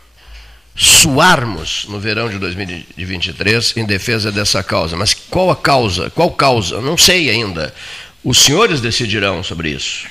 suarmos no verão de 2023 em defesa dessa causa. Mas qual a causa? Qual causa? Não sei ainda. Os senhores decidirão sobre isso.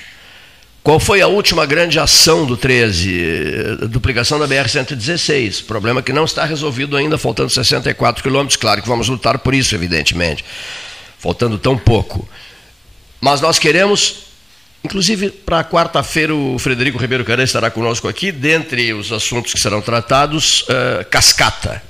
Qual foi a última grande ação do 13? Duplicação da BR-116. Problema que não está resolvido ainda, faltando 64 quilômetros. Claro que vamos lutar por isso, evidentemente. Faltando tão pouco. Mas nós queremos Inclusive, para quarta-feira, o Frederico Ribeiro Caran estará conosco aqui. Dentre os assuntos que serão tratados, uh, cascata.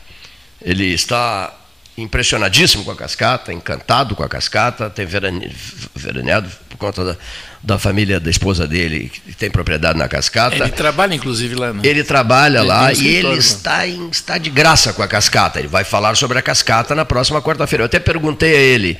Ele está impressionadíssimo com a cascata, encantado com a cascata, tem veraneado por conta da, da família da esposa dele, que tem propriedade na cascata. Ele trabalha, inclusive, lá, né? Ele trabalha ele lá e ele está, em, está de graça com a cascata. Ele vai falar sobre a cascata na próxima quarta-feira. Eu até perguntei a ele,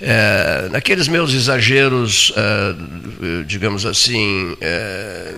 é, naqueles meus exageros, é, digamos assim, é,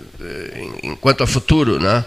enquanto a futuro, né?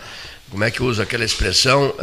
Como é que usa aquela expressão?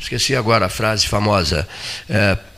esqueci agora a frase famosa.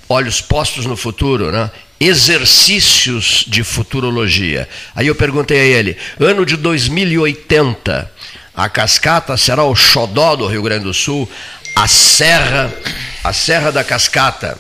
Olhos postos no futuro, né? exercícios de futurologia. Aí eu perguntei a ele: ano de 2080, a cascata será o xodó do Rio Grande do Sul, a serra, a serra da cascata,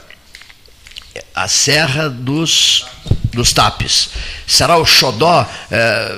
a serra dos dos tapes. Será o xodó é,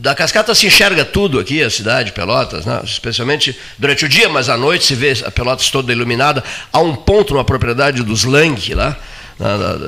da cascata se enxerga tudo aqui, a cidade, Pelotas, né? especialmente durante o dia, mas à noite se vê a Pelotas toda iluminada. Há um ponto na propriedade dos Lang lá, na, na,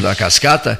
na cascata.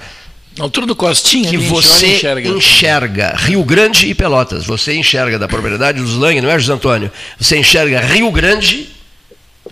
Na altura do Costinha, que você enxerga. enxerga. Rio Grande e Pelotas. Você enxerga da propriedade dos Lang, não é, José Antônio? Você enxerga Rio Grande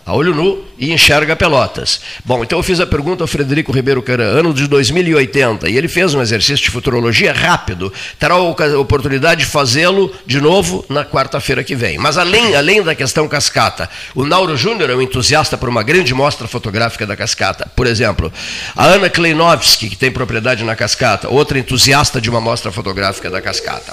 a olho nu e enxerga Pelotas. Bom, então eu fiz a pergunta ao Frederico Ribeiro Caran, ano de 2080, e ele fez um exercício de futurologia rápido. Terá a oportunidade de fazê-lo de novo na quarta-feira que vem. Mas além, além da questão cascata, o Nauro Júnior é um entusiasta por uma grande mostra fotográfica da cascata. Por exemplo, a Ana Kleinovski, que tem propriedade na cascata, outra entusiasta de uma mostra fotográfica da cascata.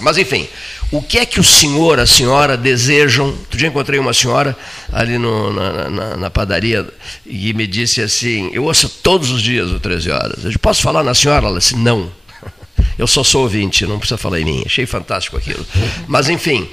Mas enfim, o que é que o senhor, a senhora desejam? Outro dia encontrei uma senhora ali no, na, na, na, padaria e me disse assim: Eu ouço todos os dias o 13 horas. Eu posso falar na senhora? Ela disse: Não. Eu só sou ouvinte, não precisa falar em mim. Achei fantástico aquilo. Mas, enfim,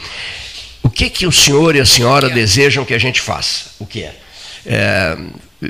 o que, que o senhor e a senhora desejam que a gente faça? O que é? é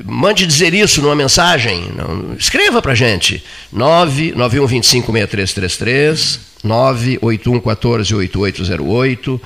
mande dizer isso numa mensagem. Escreva para a gente. 99125 6333 981 14 8808,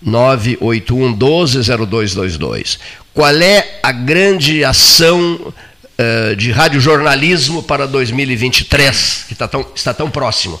981 12 0222. Qual é a grande ação uh, de radiojornalismo para 2023, que está tão, está tão próximo?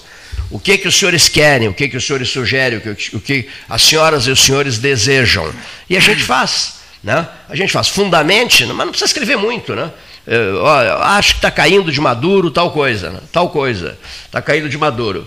O que, que os senhores querem, o que, que os senhores sugerem, o que, o que as senhoras e os senhores desejam? E a gente faz. Né? A gente faz fundamente, mas não precisa escrever muito, né? Eu, ó, acho que está caindo de Maduro tal coisa, né? tal coisa, está caindo de Maduro.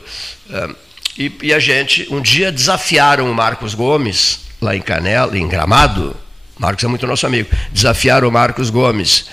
E, e, a gente, um dia desafiaram o Marcos Gomes, lá em Canela, em Gramado, Marcos é muito nosso amigo, desafiaram o Marcos Gomes.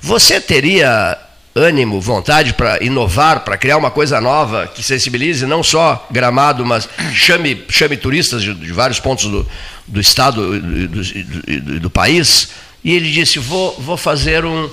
Você teria ânimo, vontade para inovar, para criar uma coisa nova que sensibilize não só Gramado, mas chame, chame turistas de, de vários pontos do, do estado e do, do, do, país? E ele disse: vou, vou fazer um,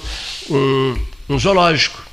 um, um zoológico.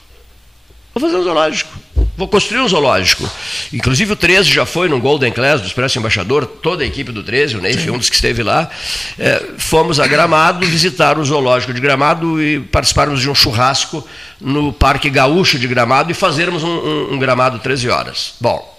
Vou fazer um zoológico. Vou construir um zoológico. Inclusive o 13 já foi no Golden Class do Expresso Embaixador, toda a equipe do 13, o Neif, um dos que esteve lá. É, fomos a Gramado visitar o zoológico de Gramado e participarmos de um churrasco no Parque Gaúcho de Gramado e fazermos um, um, um Gramado 13 horas. Bom,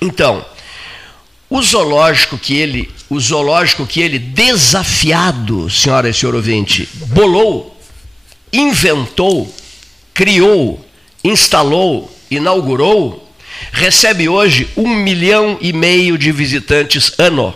então, o zoológico que ele, o zoológico que ele desafiado, senhora e senhor ouvinte, bolou, inventou, criou, instalou, inaugurou, recebe hoje um milhão e meio de visitantes ano.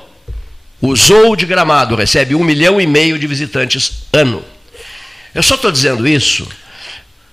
O de Gramado recebe um milhão e meio de visitantes ano. Eu só estou dizendo isso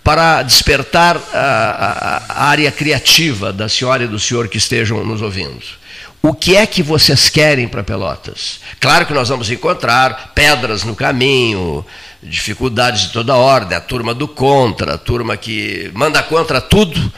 para despertar a, a, a, área criativa da senhora e do senhor que estejam nos ouvindo. O que é que vocês querem para Pelotas? Claro que nós vamos encontrar pedras no caminho, dificuldades de toda ordem, a turma do contra, a turma que manda contra tudo,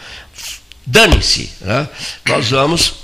dane-se. Né? Nós vamos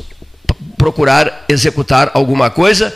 procurar executar alguma coisa,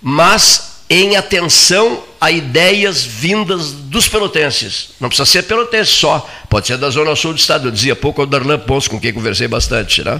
mas em atenção a ideias vindas dos pelotenses. Não precisa ser pelotense só, pode ser da Zona Sul do Estado. Eu dizia pouco ao Darlan Ponce, com quem conversei bastante. Né?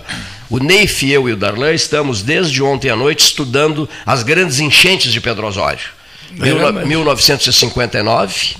O Neif, eu e o Darlan estamos desde ontem à noite estudando as grandes enchentes de Pedro Osório. 1959,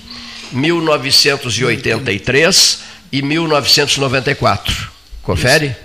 1983 e 1994. Confere?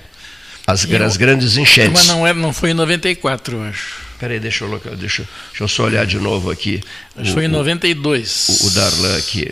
As, as grandes enchentes. Mas não, é, não foi em 94, eu acho. Peraí, deixa eu, deixa, deixa eu só olhar de novo aqui. Acho foi em 92. O, o Darlan aqui.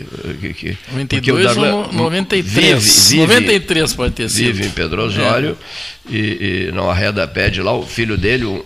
aqui 92 Darlan ou 93? Vive, vive, 93 pode ter sido. Vive em Pedro Osório é. e, e não arreda pé de lá. O filho dele, um,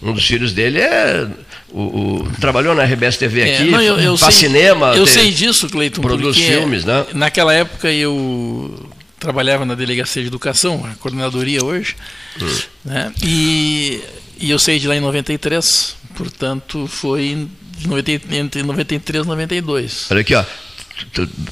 um dos filhos dele é o, o, trabalhou na RBS TV é, aqui, é, não, eu, eu faz sei, cinema. Eu sei disso, Cleiton. Produz filmes, né? Naquela época eu trabalhava na delegacia de educação, a coordenadoria hoje, hum. né? e, e eu saí de lá em 93, portanto foi 90, entre 93 e 92. Olha aqui, ó.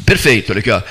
Perfeito, olha aqui, ó.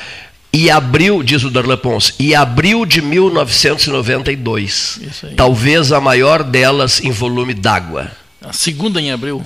E abril, diz o Darlan Ponce, e abril de 1992. Talvez a maior delas em volume d'água. A segunda em abril.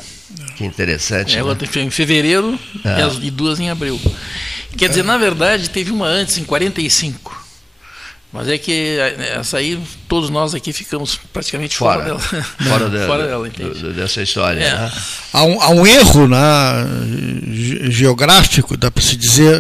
Que interessante. É, né? em fevereiro é. e duas em abril. Quer dizer, na verdade, teve uma antes, em 45. Mas é que essa aí, todos nós aqui ficamos praticamente fora, fora dela. Fora, dela, fora dela, dessa história. É. Né? Há, um, há, um, erro né, geográfico, dá para se dizer,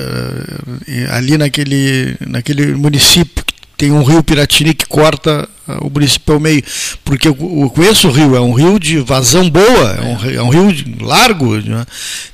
eh, ali naquele, naquele município que tem um rio Piratini que corta o município ao meio, porque eu, conheço o rio, é um rio de vazão boa, é um, é um rio largo, né?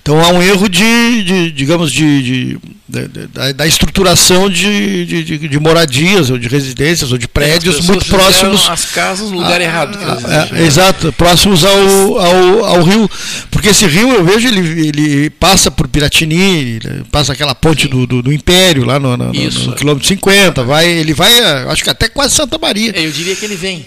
então há um erro de, de digamos, de, de, de da, da, estruturação de, de, moradias ou de residências ou de prédios muito próximos. As casas no lugar a, errado. A, é, exato, próximos ao, ao, ao, rio, porque esse rio eu vejo ele, ele passa por Piratini, passa aquela ponte do, do, do, Império lá no, no, no, no quilômetro 50, vai, ele vai, acho que até quase Santa Maria. É, eu diria que ele vem.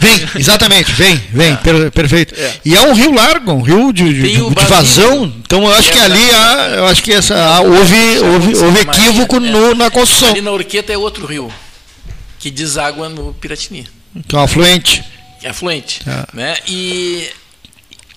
Vem, exatamente, vem, vem, é. per, perfeito. É. E é um rio largo, um rio de, de, de vazão, então eu acho que ali há, eu acho que essa, houve, houve, houve equívoco é. no, na construção. Ali na Orqueta é outro rio, que deságua no Piratini. Que é um afluente. É afluente. É. Né? E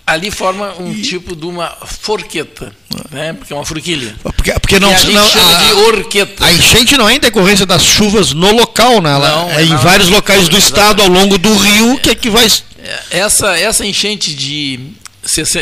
ali forma um e... tipo de uma forqueta, né? porque é uma forquilha. Porque, porque não, e não a, de orqueta. A enchente não é em decorrência das chuvas no local, né? Ela não, é em vários locais do estado ao longo do rio que é que vai. É, essa, essa enchente de,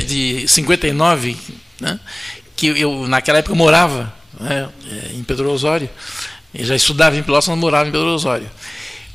de 59, né? que eu naquela época morava né? É, em Pedro Osório, eu já estudava em Pelotas, mas morava em Pedro Osório.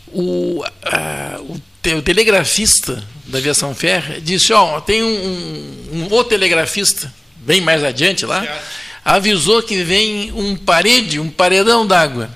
O, a, o o telegrafista da aviação férrea disse, ó, oh, tem um, um, um, telegrafista, bem mais adiante lá, avisou que vem um parede, um paredão d'água.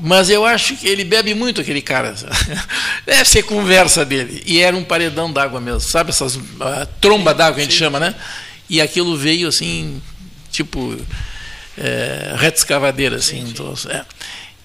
Mas eu acho que ele bebe muito, aquele cara. Deve ser conversa dele. E era um paredão d'água mesmo. Sabe essas tromba d'água que a gente chama, né? E aquilo veio assim, tipo, é, reta escavadeira, assim. Então, é.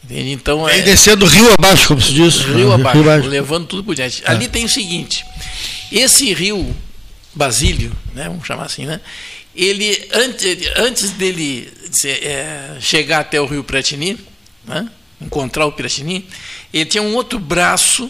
Entende? Então, é, descendo rio abaixo, como se diz. Rio, ah, abaixo, rio abaixo, levando tudo por diante. Ali tem o seguinte: esse rio Basílio, né, vamos chamar assim, né? Ele, antes, antes dele é, chegar até o rio Piratini, né, encontrar o Piratini, ele tinha um outro braço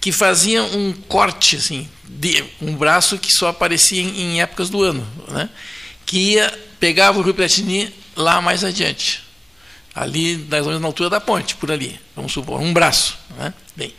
que fazia um corte, assim, de, um braço que só aparecia em, em épocas do ano, né? que ia, pegava o rio Piratini lá mais adiante. Ali, menos na altura da ponte, por ali. Vamos supor, um braço. Né? Bem,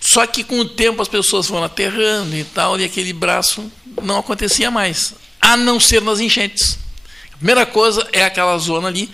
só que com o tempo as pessoas foram aterrando e tal, e aquele braço não acontecia mais, a não ser nas enchentes. A primeira coisa é aquela zona ali.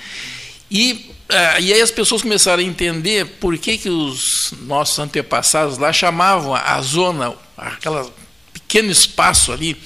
E, uh, e aí as pessoas começaram a entender por que, que os nossos antepassados lá chamavam a zona, aquele pequeno espaço ali,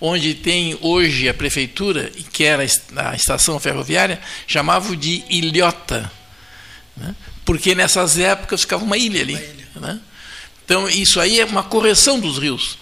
onde tem hoje a prefeitura, que era a estação ferroviária, chamavam de ilhota. Né? Porque nessas épocas ficava uma ilha ali. Né? Então, isso aí é uma correção dos rios.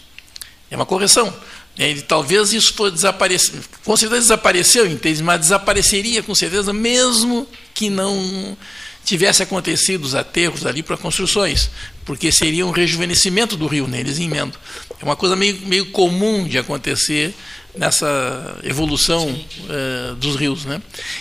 É uma correção. E, talvez isso for desaparecer. Com certeza desapareceu, entende? mas desapareceria com certeza, mesmo que não tivesse acontecido os aterros ali para construções, porque seria um rejuvenescimento do rio, né? eles emendam. É uma coisa meio, meio comum de acontecer nessa evolução uh, dos rios. Né?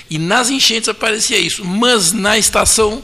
E nas enchentes aparecia isso, mas na estação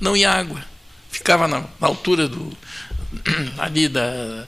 não ia água. Ficava na, na altura do, ali da,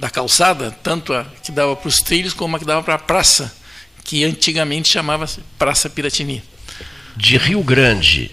da calçada, tanto a que dava para os trilhos como a que dava para a praça, que antigamente chamava-se Praça Piratini. De Rio Grande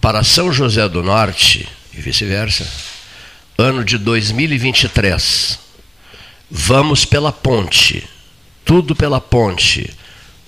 para São José do Norte e vice-versa, ano de 2023. Vamos pela ponte, tudo pela ponte,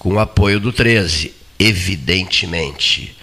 com o apoio do 13, evidentemente.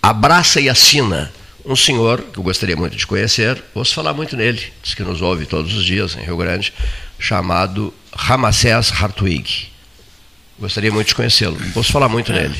Abraça e assina um senhor que eu gostaria muito de conhecer, ouço falar muito nele, diz que nos ouve todos os dias em Rio Grande, chamado Ramacés Hartwig. Gostaria muito de conhecê-lo, ouço falar muito é. nele.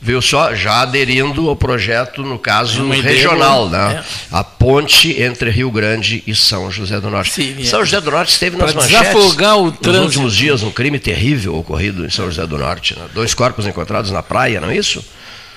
Viu só, já aderindo ao projeto, no caso regional, né? É. A ponte entre Rio Grande e São José do Norte. Sim, São José do Norte esteve nas manchetes nos últimos dias, um crime terrível ocorrido em São José do Norte. Né? Dois corpos encontrados na praia, não é isso?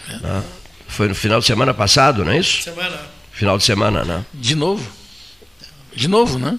É. Né? Foi no final de semana passado, não é isso? Semana. Final de semana, né? De novo. De novo, né?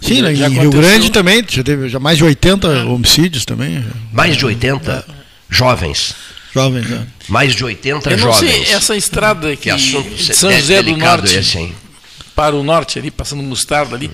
Sim, já, em Rio Grande também, já teve já mais de 80 é. homicídios também. Mais de 80 é. jovens. Jovens, é. Mais de 80 Eu jovens. Sei, essa estrada que, que assunto de São José do Norte esse, para o norte ali, passando Mostarda ali.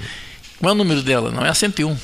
Qual é o número dela? Não é a 101.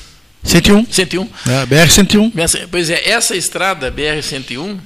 101. 101. É, BR-101. Pois é, essa estrada BR-101,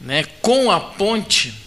né, com a ponte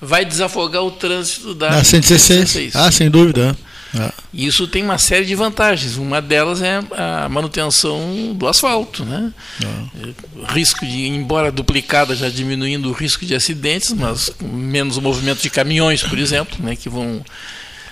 vai desafogar o trânsito da ah, 116. 116. Ah, sem dúvida. É. Isso tem uma série de vantagens. Uma delas é a manutenção do asfalto, né? É. Risco de, embora duplicada, já diminuindo o risco de acidentes, mas menos o movimento de caminhões, por exemplo, né, que vão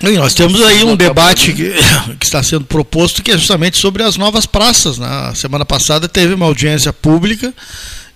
e nós temos aí um debate que, que, está sendo proposto que é justamente sobre as novas praças. Na né? semana passada teve uma audiência pública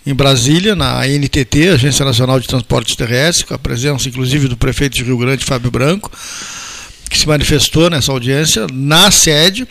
em Brasília, na ANTT, Agência Nacional de Transportes Terrestres, com a presença inclusive do prefeito de Rio Grande, Fábio Branco, que se manifestou nessa audiência na sede,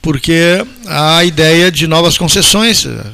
porque há ideia de novas concessões eh,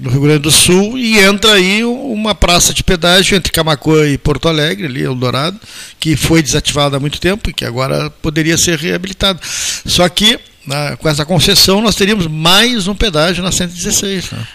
no Rio Grande do Sul e entra aí uma praça de pedágio entre Camacuã e Porto Alegre, ali, Eldorado, que foi desativada há muito tempo e que agora poderia ser reabilitada. Só que na, com essa concessão, nós teríamos mais um pedágio na 116. Né?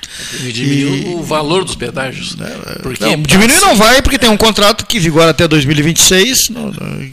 Diminuiu e, o valor dos pedágios. Né, porque não, diminuir não vai, porque tem um contrato que vigora até 2026,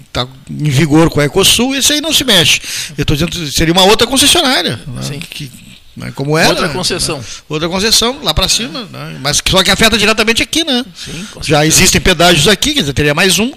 está em vigor com a Ecosul, e esse aí não se mexe. Eu estou dizendo que seria uma outra concessionária. Né, que, né, como era. Outra concessão. Né, outra concessão, lá para cima. Né, mas só que afeta diretamente aqui, né? Sim, Já existem pedágios aqui, quer dizer, teria mais um.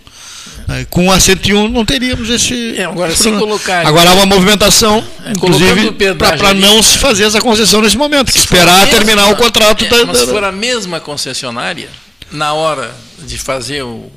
Com a 101 não teríamos esse. É, agora, se colocar. Agora há uma movimentação, é, inclusive, para não se fazer essa concessão nesse momento, que esperar mesma, terminar o contrato. É, da, mas se for a mesma concessionária, na hora de fazer o,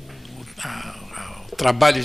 a, a, o trabalho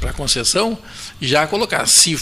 para concessão, já colocar. Se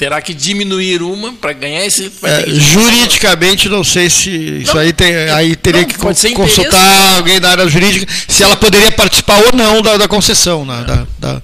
terá que diminuir uma para ganhar esse. É, juridicamente, não sei se isso não, aí tem, aí teria não, que consultar alguém da área jurídica se ela poderia participar ou não da, da concessão, né, da, da,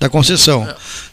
da, concessão.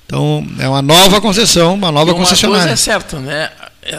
Então é uma nova concessão, uma nova uma concessionária. Coisa é certa, né? É,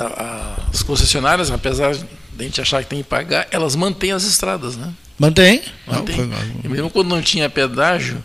as concessionárias, apesar de a gente achar que tem que pagar, elas mantêm as estradas, né? Mantém. Mantém. Não, foi... E mesmo quando não tinha pedágio,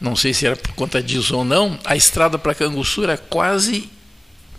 não sei se era por conta disso ou não, a estrada para Canguçu era quase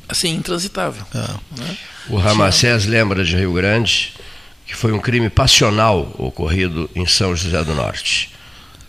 assim, intransitável. Ah. Né? O Ramacés lembra de Rio Grande que foi um crime passional ocorrido em São José do Norte.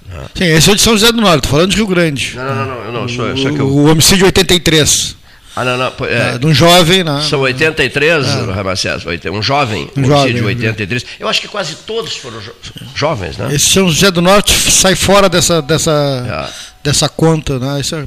Né? Sim, esse é de São José do Norte, estou falando de Rio Grande. Não, não, não, não, não só, só que eu... O homicídio 83. Ah, não, não, é, de um jovem. Né? São 83, é. Ramacés, um jovem, um jovem de 83. Eu acho que quase todos foram jo jovens, né? Esse São José do Norte sai fora dessa, dessa, é. dessa conta, né? Isso é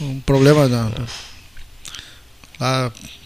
um problema da,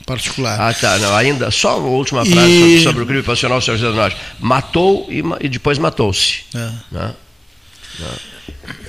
particular. Ah, tá. Não, ainda, só uma última frase e... sobre, sobre, o crime passional São José Norte. Matou e, e depois matou-se. É. Né?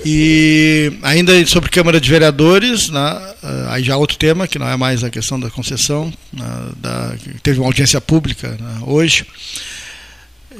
E ainda sobre Câmara de Vereadores, né, eh, aí já outro tema, que não é mais a questão da concessão, né, da, teve uma audiência pública né, hoje,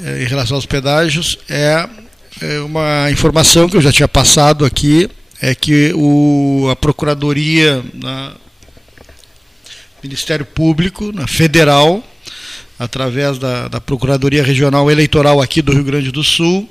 é, em relação aos pedágios, é, é, uma informação que eu já tinha passado aqui, é que o, a Procuradoria, né, Ministério Público, na Federal, através da, da Procuradoria Regional Eleitoral aqui do Rio Grande do Sul,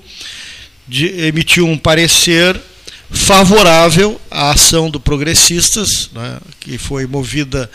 de, emitiu um parecer favorável à ação do Progressistas, né, que foi movida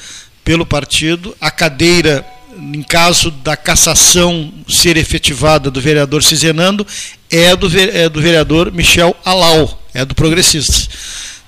pelo partido. A cadeira, em caso da cassação ser efetivada do vereador Cizenando, é do, é do vereador Michel Alau, é do Progressistas.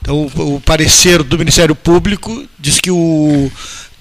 Então, o, o parecer do Ministério Público diz que o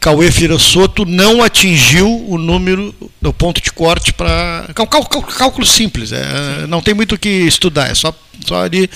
Cauê Firassoto não atingiu o número do ponto de corte para. Cálculo, cálculo, simples, é, não tem muito o que estudar, é só, só ele,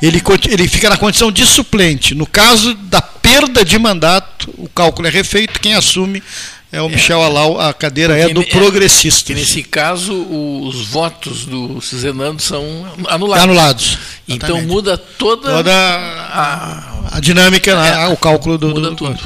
ele, ele fica na condição de suplente. No caso da perda de mandato, o cálculo é refeito, quem assume é o Michel é, Alau, a cadeira é do progressista. É, nesse caso, os votos do Cizenando são anulados. Anulados. Então muda toda, toda a, a dinâmica, né, é, o cálculo do. Muda do, tudo.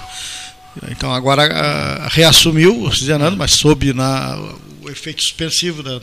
Então agora uh, reassumiu o Cizenando, mas sob na, o efeito suspensivo da,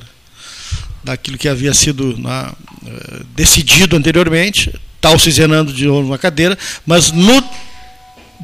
daquilo que havia sido na, uh, decidido anteriormente. Está o Cizenando de novo na cadeira, mas no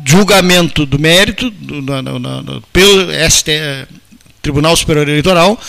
julgamento do mérito do, na, na, pelo ST, Tribunal Superior Eleitoral,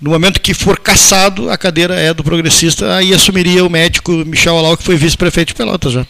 no momento que for cassado, a cadeira é do progressista, aí assumiria o médico Michel Alau, que foi vice-prefeito de Pelotas já.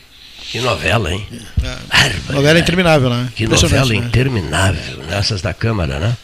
Que novela, hein? É. novela interminável, né? Que novela né? interminável, nessas da Câmara, né?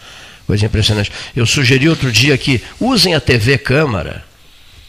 Coisa impressionante. Eu sugeri outro dia que usem a TV Câmara.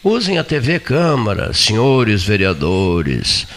Usem a TV Câmara, senhores vereadores,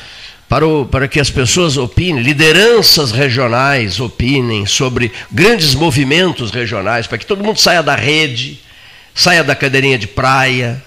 para, o, para que as pessoas opinem, lideranças regionais opinem sobre grandes movimentos regionais, para que todo mundo saia da rede, saia da cadeirinha de praia,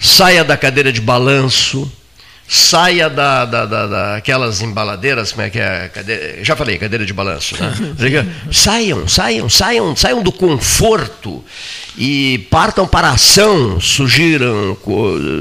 saia da cadeira de balanço saia da, da, da, daquelas embaladeiras, como é que é? Cadeira, já falei, cadeira de balanço. Né? saiam, saiam, saiam, saiam do conforto e partam para a ação, sugiram,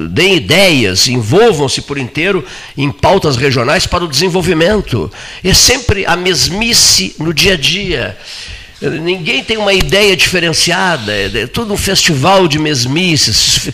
deem ideias, envolvam-se por inteiro em pautas regionais para o desenvolvimento. É sempre a mesmice no dia a dia. Ninguém tem uma ideia diferenciada, é tudo um festival de mesmices,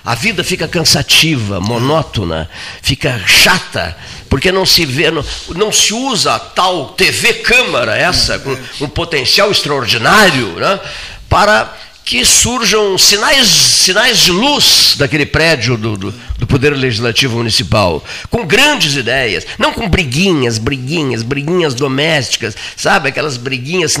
a vida fica cansativa, monótona, fica chata, porque não se vê, não, não se usa a tal TV câmara, essa, com um potencial extraordinário, né, para que surjam sinais, sinais de luz daquele prédio do, do, do, Poder Legislativo Municipal, com grandes ideias, não com briguinhas, briguinhas, briguinhas domésticas, sabe? Aquelas briguinhas que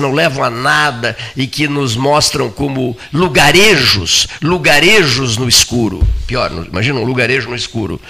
não levam a nada e que nos mostram como lugarejos, lugarejos no escuro. Pior, imagina um lugarejo no escuro.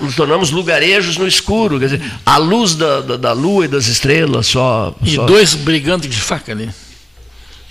nos tornamos lugarejos no escuro, quer dizer, a luz da, da, da lua e das estrelas só. E só... dois brigantes de faca ali.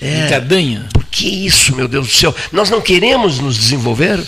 É, cadanha. Por que isso, meu Deus do céu? Nós não queremos nos desenvolver?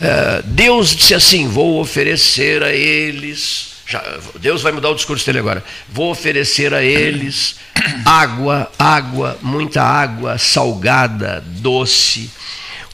É, Deus disse assim: vou oferecer a eles. Já, Deus vai mudar o discurso dele agora. Vou oferecer a eles água, água, muita água salgada, doce,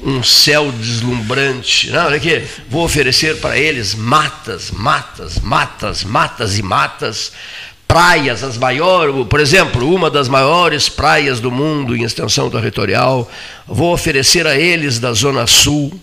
um céu deslumbrante. Não, olha aqui. Vou oferecer para eles matas, matas, matas, matas e matas praias, as maiores, por exemplo, uma das maiores praias do mundo em extensão territorial, vou oferecer a eles da Zona Sul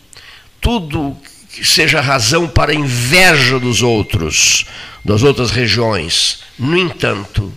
tudo que seja razão para inveja dos outros, das outras regiões. No entanto,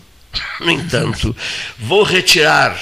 no entanto, vou retirar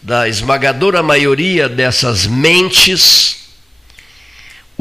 da esmagadora maioria dessas mentes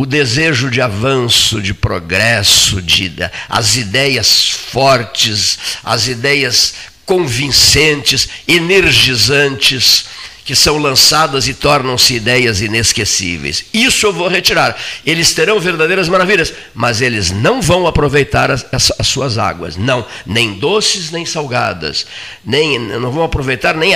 o desejo de avanço, de progresso, de, as ideias fortes, as ideias convincentes, energizantes, que são lançadas e tornam-se ideias inesquecíveis. Isso eu vou retirar. Eles terão verdadeiras maravilhas, mas eles não vão aproveitar as, as, as suas águas. Não, nem doces, nem salgadas. Nem, não vão aproveitar nem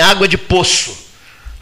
água de poço.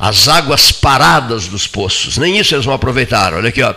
As águas paradas dos poços. Nem isso eles vão aproveitar. Olha aqui, ó.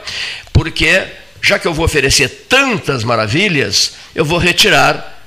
Porque, já que eu vou oferecer tantas maravilhas, eu vou retirar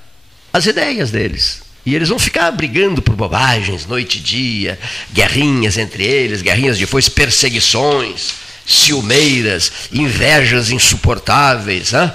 as ideias deles. E eles vão ficar brigando por bobagens, noite e dia, guerrinhas entre eles, guerrinhas de foice, perseguições, ciumeiras, invejas insuportáveis, hein?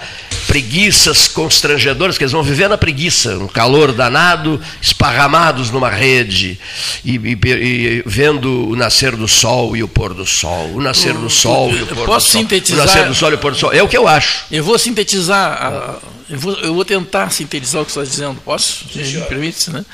Preguiças constrangedoras, que eles vão viver na preguiça, um calor danado, esparramados numa rede, e, e, e, vendo o nascer do sol e o pôr do sol, o nascer do sol e o pôr posso do sol. Sintetizar, o nascer do sol e o pôr do sol. É o que eu acho. Eu vou sintetizar, a, eu, vou, eu vou tentar sintetizar o que você está dizendo. Posso? Me permite, né?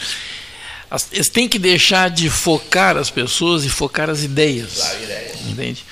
Eles têm que deixar de focar as pessoas e focar as ideias. Claro, ideias. Entende?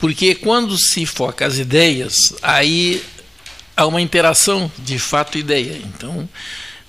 Porque quando se foca as ideias, aí há uma interação de fato e ideia. Então,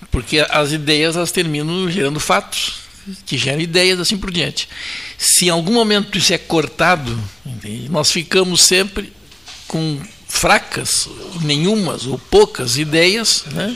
porque as ideias elas terminam gerando fatos, que geram ideias assim por diante. Se em algum momento isso é cortado, entende? nós ficamos sempre com fracas, nenhumas ou poucas ideias, né?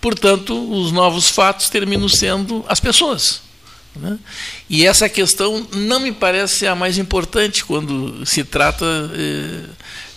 portanto, os novos fatos terminam sendo as pessoas. Né? E essa questão não me parece a mais importante quando se trata eh,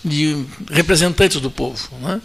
de representantes do povo. Né?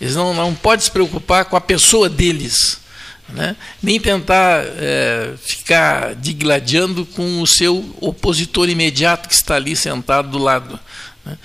Eles não, não podem se preocupar com a pessoa deles, né? nem tentar eh, ficar digladiando com o seu opositor imediato que está ali sentado do lado. Né?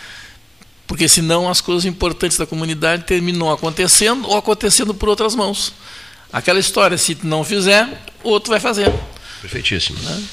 Porque senão as coisas importantes da comunidade terminam acontecendo ou acontecendo por outras mãos. Aquela história, se não fizer, outro vai fazer. Perfeitíssimo. Né?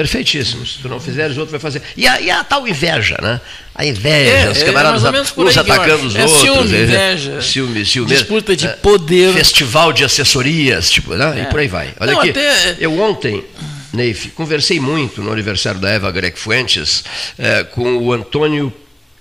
Perfeitíssimo. Se tu não fizeres, o outro vai fazer. E a, e a tal inveja, né? A inveja, é, os camaradas é uns atacando os é outros. Ciúme, é, inveja. Ciúme, ciúme. Disputa de poder. Festival de assessorias, tipo, né? E por aí vai. Olha não, aqui. Até... Eu ontem. Neif, conversei muito no aniversário da Eva Greg Fuentes eh, com o Antônio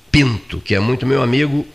Pinto, que é muito meu amigo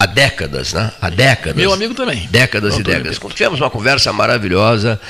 há décadas, né? Há décadas. Meu amigo também. Décadas e décadas. Pinto. Tivemos uma conversa maravilhosa.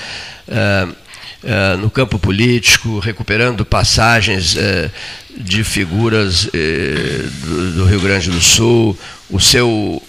Uh, uh, no campo político, recuperando passagens uh, de figuras do, do, Rio Grande do Sul, o seu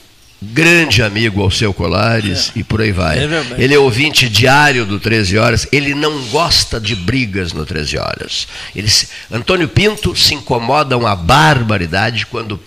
grande amigo Alceu Colares é. e por aí vai. É ele é ouvinte diário do 13 Horas, ele não gosta de brigas no 13 Horas. Ele, Antônio Pinto se incomoda uma barbaridade quando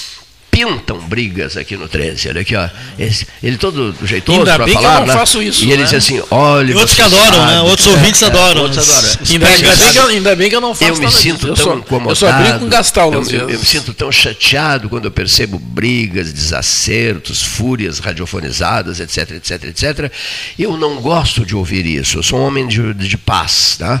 pintam brigas aqui no 13. Olha aqui, ó. Esse, ele todo jeitoso para falar. Que eu não né? faço isso, e ele né? diz assim: olha. E outros que adoram, sabe, né? Outros ouvintes é, adoram. Outros adoram. Ainda, ainda, bem que eu, ainda bem que eu não faço Eu me sinto tão só, incomodado. Eu só brigo com Gastal, eu, eu, eu me sinto tão chateado quando eu percebo brigas, desacertos, fúrias radiofonizadas, etc, etc, etc. Eu não gosto de ouvir isso. Eu sou um homem de, de paz. Tá?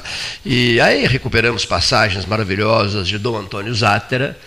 E aí recuperamos passagens maravilhosas de Dom Antônio Zátera.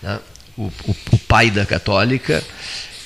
Tá? O, o, o pai da católica.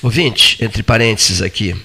Ouvinte, entre parênteses aqui,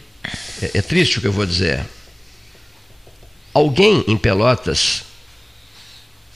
é, é triste o que eu vou dizer. Alguém em Pelotas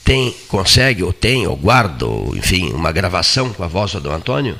tem, consegue, ou tem, ou guarda, ou, enfim, uma gravação com a voz do Antônio?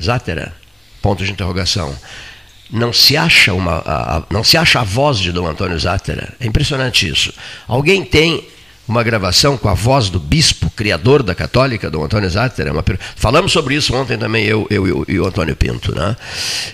Zátera? Ponto de interrogação. Não se acha uma, a, a, não se acha a voz de Dom Antônio Zátera. É impressionante isso. Alguém tem uma gravação com a voz do bispo, criador da católica, do Antônio Zatter. Uma... Falamos sobre isso ontem também, eu, eu, e o Antônio Pinto. Né?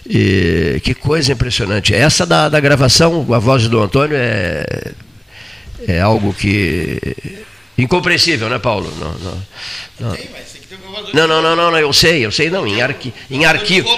E, que coisa impressionante. Essa da, da gravação, a voz do Antônio, é, é algo que. incompreensível, né, Paulo? Não, não, não. Não, não, não, não, eu sei, eu sei, não, em, arqui, em arquivo.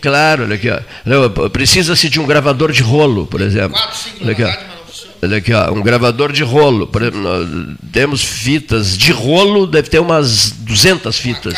Claro, olha aqui, ó. Precisa-se de um gravador de rolo, por exemplo. Olha aqui, ó. Olha aqui, ó, um gravador de rolo. Por exemplo, temos fitas de rolo, deve ter umas 200 fitas.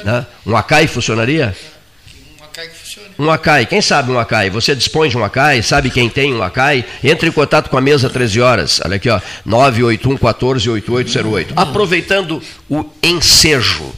Um né? Um Akai funcionaria? Um funciona. Um Akai, quem sabe um Akai? Você dispõe de um Akai, sabe quem tem um Akai? Entre em contato com a mesa 13 horas. Olha aqui, ó, 981 14 8808. Aproveitando o ensejo.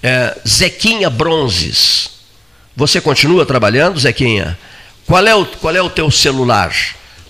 É, Zequinha Bronzes. Você continua trabalhando, Zequinha? Qual é o, qual é o teu celular?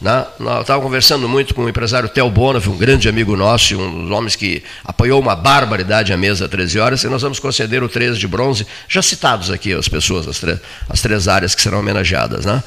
Né? Eu estava conversando muito com o empresário Theo Bonaf, um grande amigo nosso, um dos homens que apoiou uma barbaridade à mesa 13 horas, e nós vamos conceder o 13 de bronze, já citados aqui as pessoas, as, as três áreas que serão homenageadas. Né?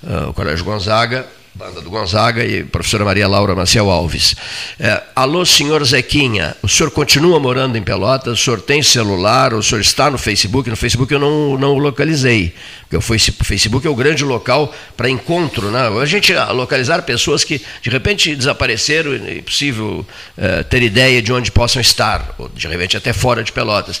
Uh, o Colégio Gonzaga, banda do Gonzaga e professora Maria Laura Maciel Alves. É, Alô, senhor Zequinha, o senhor continua morando em Pelotas? O senhor tem celular? O senhor está no Facebook? No Facebook eu não, não localizei, porque o Facebook é o grande local para encontro. Né? A gente localizar pessoas que de repente desapareceram é possível é, ter ideia de onde possam estar, ou de repente até fora de Pelotas.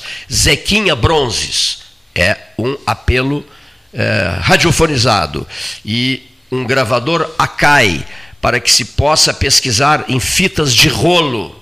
Zequinha Bronzes é um apelo é, radiofonizado. E um gravador Akai para que se possa pesquisar em fitas de rolo.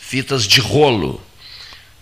Fitas de rolo.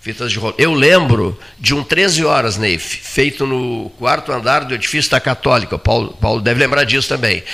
Fitas de rolo. Eu lembro de um 13 horas, Neif, feito no quarto andar do edifício da Católica. O Paulo, Paulo deve lembrar disso também.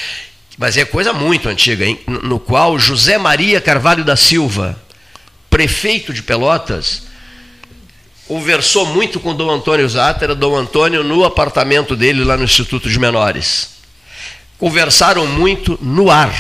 Mas é coisa muito antiga, hein? no qual José Maria Carvalho da Silva, prefeito de Pelotas, conversou muito com Dom Antônio Zátera, Dom Antônio no apartamento dele lá no Instituto de Menores conversaram muito no ar.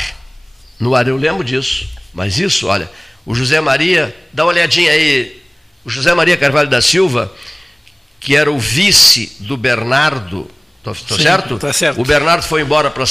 No ar, eu lembro disso. Mas isso, olha, o José Maria, dá uma olhadinha aí, o José Maria Carvalho da Silva, que era o vice do Bernardo, Estou certo? Tá certo? O Bernardo foi embora para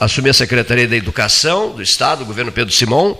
assumir a Secretaria da Educação do Estado, o governo Pedro Simão,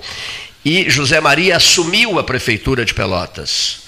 e José Maria assumiu a Prefeitura de Pelotas.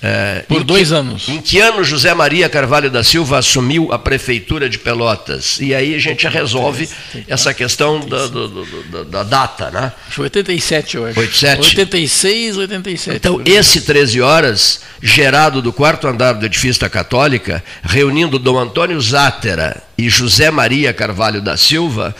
É, Por dois que, anos. Em que ano José Maria Carvalho da Silva assumiu a prefeitura de Pelotas? E aí a gente resolve essa questão da, do, do, da data, né? Foi 87, eu acho. 87? 86, 87. Então, esse 13 horas, gerado do quarto andar do edifício da Católica, reunindo Dom Antônio Zátera e José Maria Carvalho da Silva,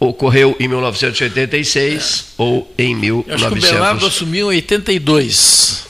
ocorreu em 1986 é. ou em 1900. Eu acho que o Bernardo assumiu em 82.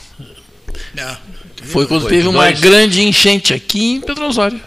É. Foi quando foi teve uma grande enchente aqui em Pedro Osório.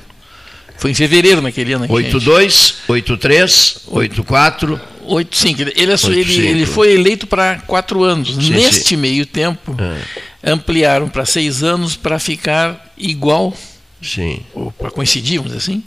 Foi em fevereiro naquele ano. 82, 83, 84. 85. Ele, ele, ele foi eleito para quatro anos. Sim, Neste sim. meio tempo, é. ampliaram para seis anos para ficar igual. Sim. Ou para coincidir, vamos dizer assim.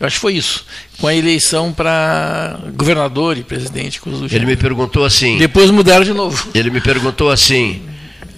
Eu acho que foi isso. Com a eleição para governador e presidente. Ele me perguntou assim. Depois mudaram de novo. Ele me perguntou assim.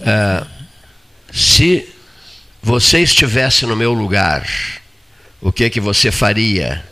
Uh, se você estivesse no meu lugar, o que que você faria?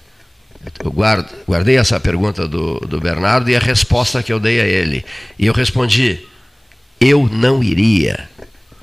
Eu guardo, guardei essa pergunta do, do Bernardo e a resposta que eu dei a ele. E eu respondi: eu não iria.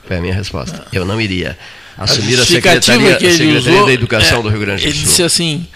Foi a minha resposta. Eu não iria assumir a, a Secretaria, a Secretaria usou, da Educação é, do Rio Grande do Sul. Ele disse assim: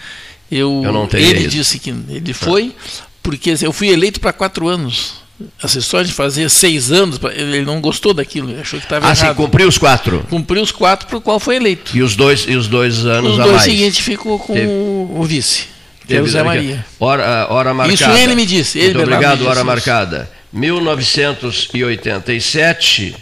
eu, eu não teria ele ido. disse que ele foi porque eu fui eleito para quatro anos. Essa história de fazer seis anos, ele não gostou daquilo, ele achou que estava ah, errado. Ah, sim, cumpriu os quatro. Cumpriu os quatro para o qual foi eleito. E os dois, e os dois anos os a dois mais? Os seguintes ficou com Teve. o vice, que é o Zé Maria. Hora, hora marcada. Isso ele me disse. Ele Muito obrigado, hora marcada. 1987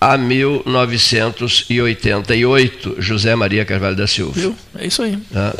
a 1988, José Maria Carvalho da Silva. Viu? É isso aí. Ah,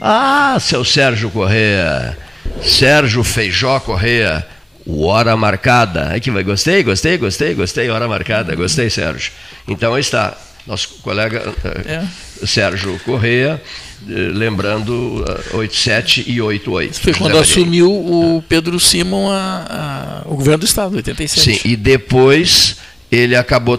ah seu Sérgio Correa. Sérgio Feijó Correa, o Hora Marcada. Aqui vai, gostei, gostei, gostei, gostei, Hora Marcada, gostei, Sérgio. Então aí está, nosso colega é. Sérgio Correa, eh, lembrando 87 e 88. Foi quando assumiu o Pedro Simon a, a, o governo do Estado, 87. Sim, e depois ele acabou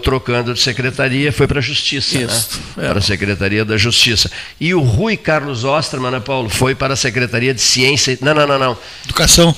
trocando de secretaria, foi para a Justiça, Isso, né? é. para a Secretaria da Justiça. E o Rui Carlos Osterman, né, Paulo, foi para a Secretaria de Ciência. Não, não, não, não. Educação.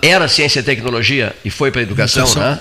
Era Ciência e Tecnologia e foi para a Educação, educação. né?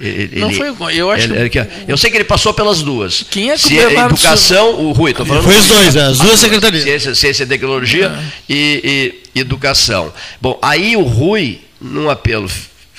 Ele, não foi, eu acho. Ele, ele, eu sei que ele passou pelas duas. Quem é que Se, Educação, o Rui, estou falando. Foi os dois, as duas secretarias. Ciência, Ciência e Tecnologia é. e, e Educação. Bom, aí o Rui, num apelo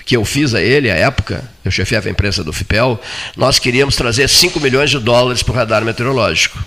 que eu fiz a ele, à época, eu chefiava a imprensa do FIPEL, nós queríamos trazer 5 milhões de dólares para o radar meteorológico.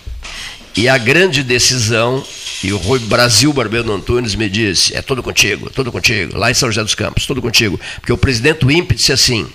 E a grande decisão, e o Rui Brasil Barbeiro Antunes me disse, é tudo contigo, tudo contigo, lá em São José dos Campos, tudo contigo. Porque o presidente do INPE disse assim,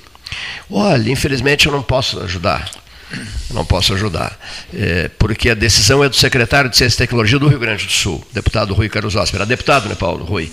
olha, infelizmente eu não posso ajudar não posso ajudar. É, porque a decisão é do secretário de Ciência e Tecnologia do Rio Grande do Sul, deputado Rui Carlos Osper. Era deputado, né, Paulo? Rui.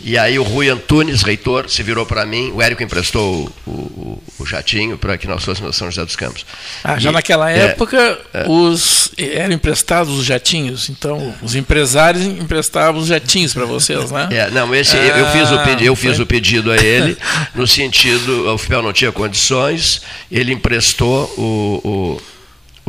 E aí o Rui Antunes, reitor, se virou para mim, o Érico emprestou o, o, o jatinho para que nós fôssemos a São José dos Campos. Ah, já e, naquela é, época é, os, eram emprestados os jatinhos, então os empresários emprestavam os jatinhos para vocês, né? É, não, esse, ah, eu, eu, fiz, o, ah, eu fiz o pedido a ele, no sentido, o FIPEL não tinha condições, ele emprestou o o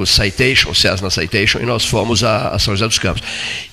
Citation, o Cessna Citation, e nós fomos a, a, São José dos Campos.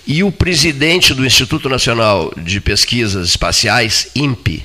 E o presidente do Instituto Nacional de Pesquisas Espaciais, INPE,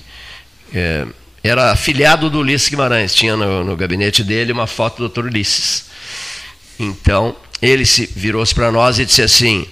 é, era afiliado do Ulisses Guimarães, tinha no, no gabinete dele uma foto do Dr. Ulisses. Então, ele se virou-se para nós e disse assim: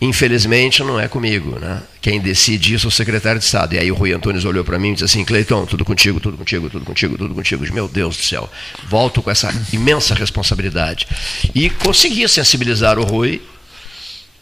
Infelizmente não é comigo, né? Quem decide isso é o secretário de Estado. E aí o Rui Antunes olhou para mim e disse assim: Cleiton, tudo contigo, tudo contigo, tudo contigo, tudo contigo. Meu Deus do céu, volto com essa imensa responsabilidade. E consegui sensibilizar o Rui.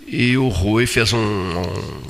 E o Rui fez um,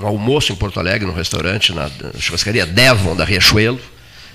um, almoço em Porto Alegre, no restaurante, na churrascaria Devon, da Riachuelo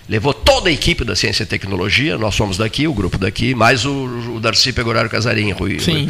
levou toda a equipe da Ciência e Tecnologia, nós somos daqui, o grupo daqui, mais o, o Darcy Pegorário Casarim, Rui, Sim,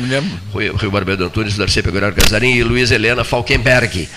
Rui, Rui, Rui Barbeiro Antunes, Darcy Pegorário Casarim e Luiz Helena Falkenberg.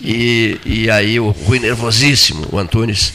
E, e aí o Rui nervosíssimo, o Antunes.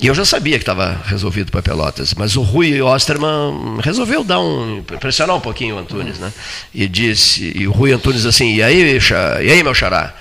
E eu já sabia que estava resolvido para Pelotas, mas o Rui Osterman resolveu dar um pressionar um pouquinho o Antunes, né? E disse, e o Rui Antunes assim, e aí, e aí meu xará?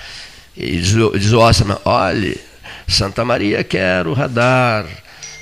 E diz, diz o Osterman, olhe, Santa Maria quer o radar,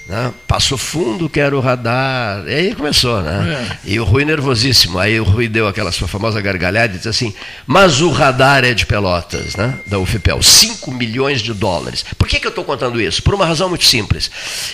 né? Passo fundo, quero radar. E aí começou, né? É. E o Rui nervosíssimo. Aí o Rui deu aquela sua famosa gargalhada e disse assim: Mas o radar é de Pelotas, né? Da UFPEL. 5 milhões de dólares. Por que, que eu estou contando isso? Por uma razão muito simples.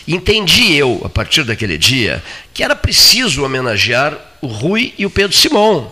Entendi eu, a partir daquele dia, que era preciso homenagear o Rui e o Pedro Simon.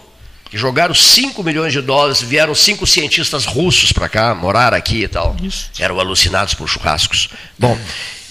Que jogaram 5 milhões de dólares, vieram cinco cientistas russos para cá, morar aqui e tal. Isso. Eram alucinados por churrascos. Bom.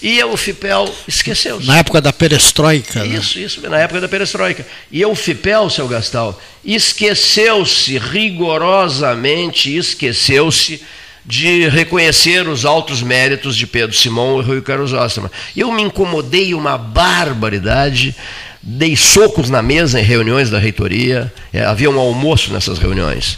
E a UFIPEL esqueceu-se. Na época da perestroika. Né? Isso, né? isso, na época da perestroika. E a UFIPEL, seu Gastal, esqueceu-se, rigorosamente esqueceu-se de reconhecer os altos méritos de Pedro Simão e Rui Carlos Osterman. Eu me incomodei uma barbaridade, dei socos na mesa em reuniões da reitoria, é, havia um almoço nessas reuniões,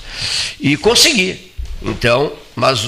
e consegui. Então, mas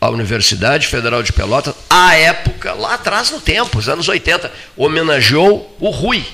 a Universidade Federal de Pelotas, à época, lá atrás no tempo, os anos 80, homenageou o Rui,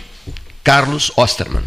Carlos Osterman.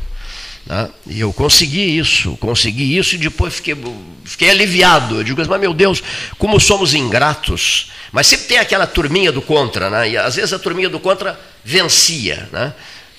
Né? E eu consegui isso, consegui isso e depois fiquei, fiquei aliviado. Eu digo, mas meu Deus, como somos ingratos. Mas sempre tem aquela turminha do contra, né? e às vezes a turminha do contra vencia. Né?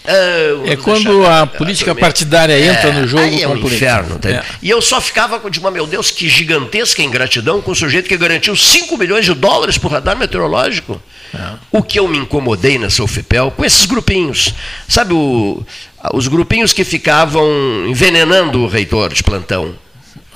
É, é quando a política partidária é, entra no jogo. Aí é um inferno. Tá? É. E eu só ficava com de uma, meu Deus, que gigantesca ingratidão com o sujeito que garantiu 5 milhões de dólares por radar meteorológico. É. O que eu me incomodei nessa UFPEL com esses grupinhos. Sabe, o, os grupinhos que ficavam envenenando o reitor de plantão.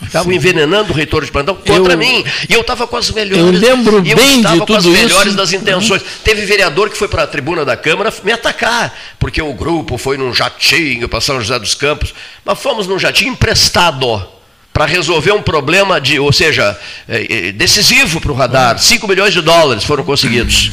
Estavam envenenando o reitor de plantão contra eu, mim. E eu estava com as melhores. Eu lembro bem eu estava de com as melhores isso. das intenções. Teve vereador que foi para a tribuna da Câmara me atacar, porque o grupo foi num jatinho para São José dos Campos. Mas fomos num jatinho emprestado para resolver um problema de, ou seja, é, é, decisivo para o radar. 5 milhões de dólares foram conseguidos.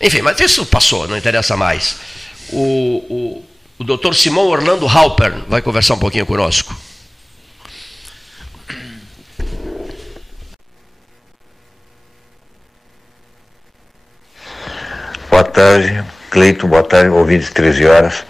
Enfim, mas isso passou, não interessa mais. O, o, o doutor Simão Orlando Halpern vai conversar um pouquinho conosco. Boa tarde, Cleito, boa tarde, ouvintes 13 horas.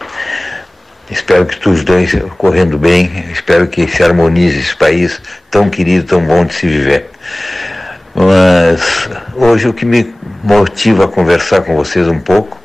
Espero que todos dois correndo bem, espero que se harmonize esse país tão querido, tão bom de se viver. Mas hoje o que me motiva a conversar com vocês um pouco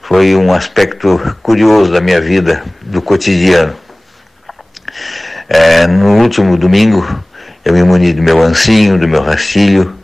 foi um aspecto curioso da minha vida, do cotidiano. É, no último domingo, eu me muni do meu ancinho, do meu rastilho,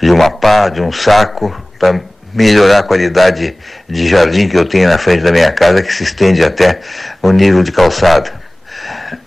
de uma pá, de um saco, para melhorar a qualidade de jardim que eu tenho na frente da minha casa, que se estende até o nível de calçada.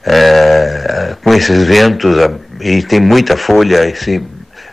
É, com esses ventos, e tem muita folha, e, se,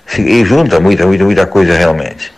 se, e junta muita, muita, muita coisa realmente.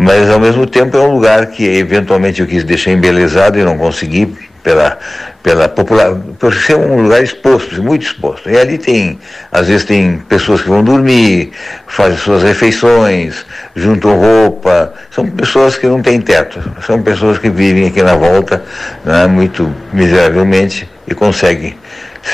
Mas ao mesmo tempo é um lugar que eventualmente eu quis deixar embelezado e não consegui pela, pela popular, por ser um lugar exposto, muito exposto. E ali tem, às vezes tem pessoas que vão dormir, fazem suas refeições, juntam roupa, são pessoas que não têm teto, são pessoas que vivem aqui na volta né, muito miseravelmente e conseguem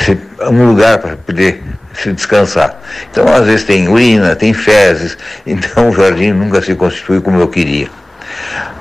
se, um lugar para poder se descansar. Então, às vezes tem urina, tem fezes, então o jardim nunca se constitui como eu queria.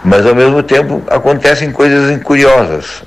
Mas, ao mesmo tempo, acontecem coisas curiosas.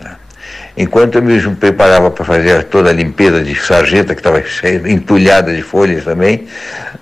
Enquanto eu me preparava para fazer toda a limpeza de sarjeta, que estava entulhada de folhas também,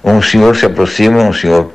um senhor se aproxima, um senhor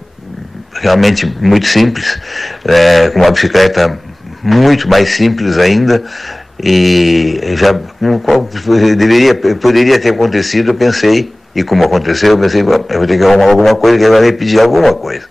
realmente muito simples, é, com uma bicicleta muito mais simples ainda, E já deveria, poderia ter acontecido, eu pensei, e como aconteceu, eu pensei, eu vou ter que arrumar alguma coisa, que ele vai me pedir alguma coisa.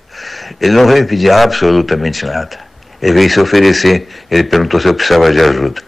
Ele não veio me pedir absolutamente nada. Ele veio se oferecer, ele perguntou se eu precisava de ajuda.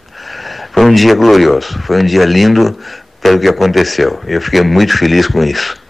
Foi um dia glorioso, foi um dia lindo pelo que aconteceu. Eu fiquei muito feliz com isso.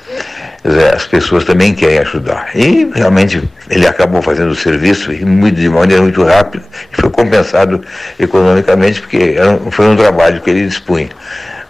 As pessoas também querem ajudar. E realmente ele acabou fazendo o serviço muito, de maneira muito rápida e foi compensado economicamente, porque foi um trabalho que ele dispunha.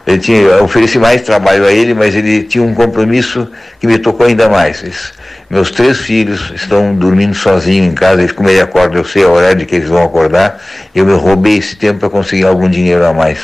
Eu, tinha, eu ofereci mais trabalho a ele, mas ele tinha um compromisso que me tocou ainda mais. Meus três filhos estão dormindo sozinhos em casa, como ele acorda, eu sei a hora de que eles vão acordar, eu me roubei esse tempo para conseguir algum dinheiro a mais,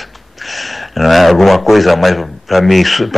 é? alguma coisa a mais para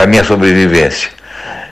minha sobrevivência.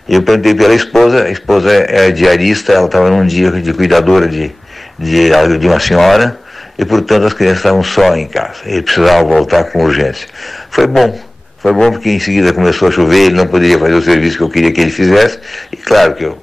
Eu perguntei pela esposa, a esposa é diarista, ela estava num dia de cuidadora de, de, de uma senhora, e portanto as crianças estavam só em casa, ele precisava voltar com urgência. Foi bom, foi bom porque em seguida começou a chover, ele não poderia fazer o serviço que eu queria que ele fizesse, e claro que eu,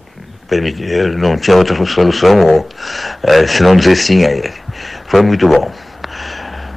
permiti, eu não tinha outra solução, ou, é, se não dizer sim a ele. Foi muito bom.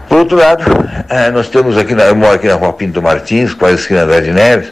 Por outro lado, é, nós temos aqui, na, eu moro aqui na rua Pinto Martins, quase esquina da de Neves,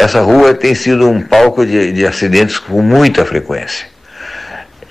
essa rua tem sido um palco de, de acidentes com muita frequência.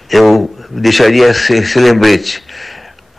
Eu deixaria esse, esse lembrete.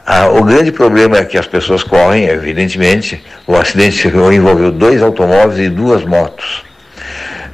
Ah, o grande problema é que as pessoas correm, evidentemente. O acidente envolveu dois automóveis e duas motos.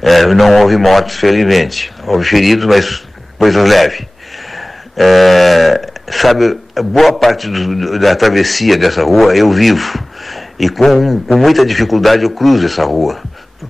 É, não houve mortes, felizmente. Houve feridos, mas coisas leves. É, sabe, boa parte do, da travessia dessa rua eu vivo. E com, com muita dificuldade eu cruzo essa rua.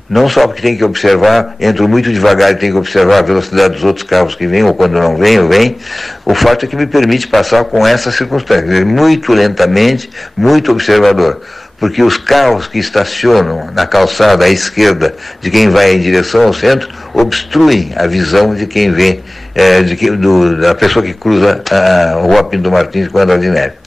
Não só porque tem que observar, entro muito devagar e tenho que observar a velocidade dos outros carros que vêm, ou quando não vêm, ou vêm. O fato é que me permite passar com essa circunstância, muito lentamente, muito observador. Porque os carros que estacionam na calçada à esquerda de quem vai em direção ao centro obstruem a visão de quem vem, é, de que, do, da pessoa que cruza a Rua Pinto Martins com a Andrade Neves.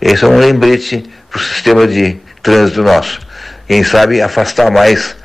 Esse é um lembrete para o sistema de trânsito nosso. Quem sabe afastar mais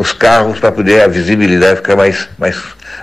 os carros para poder a visibilidade ficar mais, mais,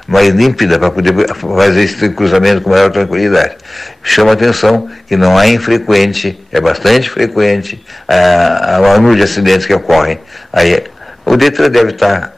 mais límpida, para poder fazer esse cruzamento com maior tranquilidade. Chama atenção que não é infrequente, é bastante frequente a, a número de acidentes que ocorrem. Aí, o DETRAN deve estar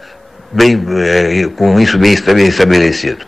bem, é, com isso bem estabelecido.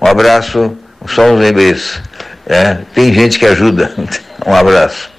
Um abraço, só uns lembretes. É, tem gente que ajuda. Um abraço.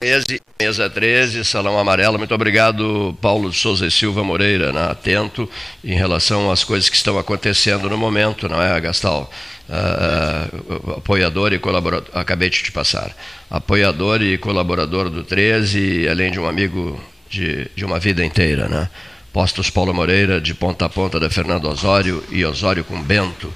13, mesa 13, Salão Amarelo. Muito obrigado, Paulo Souza e Silva Moreira, né, atento em relação às coisas que estão acontecendo no momento, não é, Gastal? Uh, apoiador e colaborador, acabei de te passar, apoiador e colaborador do 13, além de um amigo de, de uma vida inteira, né? Postos Paulo Moreira, de ponta a ponta da Fernando Osório e Osório com Bento.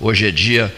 Hoje é dia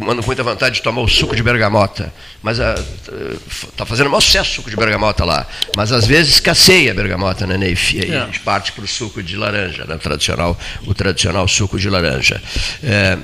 mando com muita vontade de tomar o suco de bergamota, mas está ah, fazendo o maior sucesso o suco de bergamota lá. Mas às vezes escasseia a bergamota, né, Neif? E aí é. a gente parte para o suco de laranja, né, tradicional, o tradicional suco de laranja. É,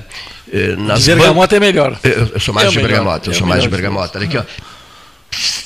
é, nas de bergamota ban... é melhor. Eu, eu sou mais é de bergamota, eu sou mais de bergamota. Olha aqui, ó.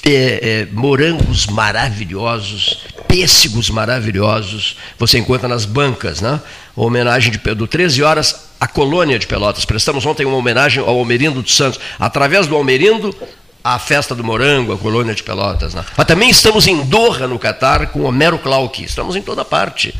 É, é, morangos maravilhosos, pêssegos maravilhosos, você encontra nas bancas, né? homenagem de, do 13 horas à colônia de Pelotas. Prestamos ontem uma homenagem ao Almerindo dos Santos. Através do Almerindo, a festa do morango, a colônia de Pelotas. Né? Mas também estamos em Doha, no Catar, com Homero Clark. Estamos em toda parte.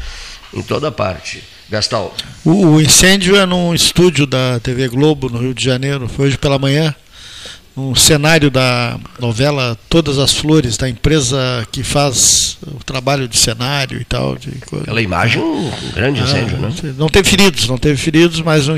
Em toda parte. Gastal. O, o incêndio é num estúdio da TV Globo, no Rio de Janeiro. Foi hoje pela manhã um cenário da novela Todas as Flores, da empresa que faz o trabalho de cenário e tal. De coisa. Aquela imagem, um grande ah, incêndio, né? Não teve feridos, não teve feridos, mas um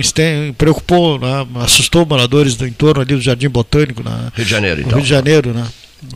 preocupou, né? assustou moradores do entorno ali do Jardim Botânico. Na, Rio de Janeiro, então. Rio de Janeiro, né?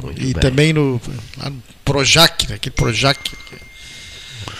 Muito e bem. também no, lá no Projac, né? aquele Projac.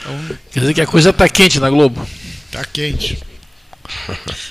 Então, Quer dizer que a coisa está quente na Globo. Está quente.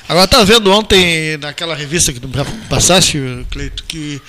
Agora tá vendo ontem naquela revista que tu passaste, Cleito, que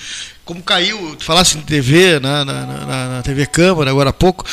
como caiu, tu falasse em TV, na, na, na, na TV Câmara agora há pouco,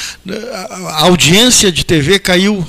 a, audiência de TV caiu.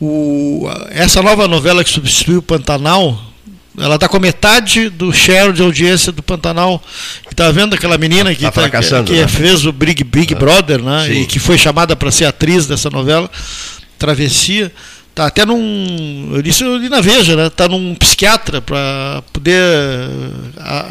O, essa nova novela que substituiu o Pantanal, ela está com metade do share de audiência do Pantanal. Está vendo aquela menina que, tá, tá que, que né? fez o Big, Big é. Brother, né? E que foi chamada para ser atriz dessa novela, Travessia Tá até num. Eu disse ali na Veja, né? Tá num psiquiatra para poder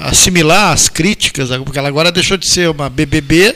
assimilar as críticas, porque ela agora deixou de ser uma BBB,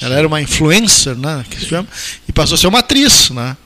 ela era uma influencer, né? Que se chama, e passou a ser uma atriz, né?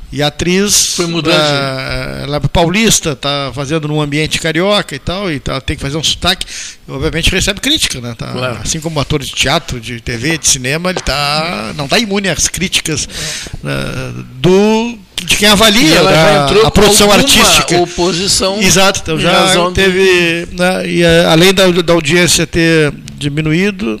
E a atriz foi mudando. Uh, ela é paulista, está fazendo num ambiente carioca e tal, e tá, tem que fazer um sotaque. Obviamente recebe crítica, né? Tá, claro. Assim como ator de teatro, de TV, de cinema, ele tá, não está imune às críticas uh, do de quem avalia a, a produção artística. Oposição. Exato, então já teve. Né, e, uh, além da, da audiência ter diminuído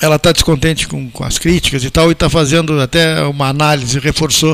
ela está descontente com, com, as críticas e tal, e está fazendo até uma análise, reforçou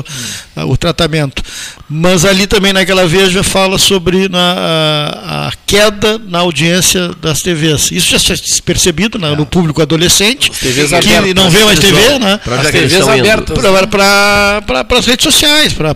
hum. uh, o tratamento. Mas ali também naquela veja fala sobre na, a, a, queda na audiência das TVs. Isso já se percebido né, no público adolescente, que não vê mais TV, né? As TVs abertas. Para as redes sociais, para.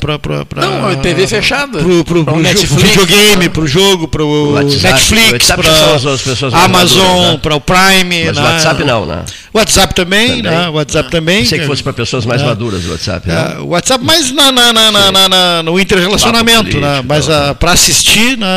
Não, a TV fechada. Para o videogame, para o jogo, para o Netflix, para Amazon, para o Prime. Mas o WhatsApp não, né? WhatsApp também, também. Né? WhatsApp também. Pensei que fosse para pessoas mais é. maduras o WhatsApp. É, o WhatsApp mais na, na, na, na, no interrelacionamento, né? mas para assistir. Né?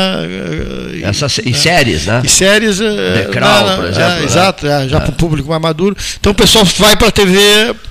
Essa, e séries, né? E séries. É, The Crown, por exemplo. É, exato, é, já para o público mais maduro. Então o pessoal vai para a TV,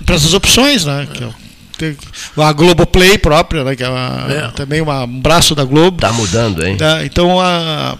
para essas opções, né? Que a Globoplay própria, né, que é, uma, é. também uma, um braço da Globo. Está mudando, hein? É, então, a,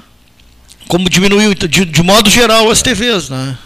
como diminuiu, de, de modo geral, as TVs. Né?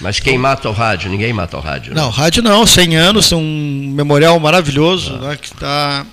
Mas quem mata o rádio? Ninguém mata o rádio. Né? Não, rádio não, 100 anos, um memorial maravilhoso ah. né, que está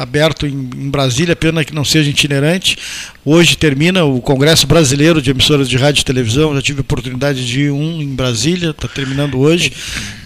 aberto em, em, Brasília, pena que não seja itinerante. Hoje termina o Congresso Brasileiro de Emissoras de Rádio e Televisão, já tive a oportunidade de ir um em Brasília, está terminando hoje,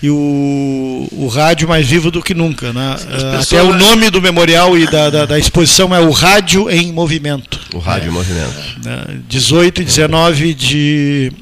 e o, o rádio mais vivo do que nunca. Né? Até o nome do memorial e da, da, da, exposição é o Rádio em Movimento. O Rádio em Movimento. 18 e 19 de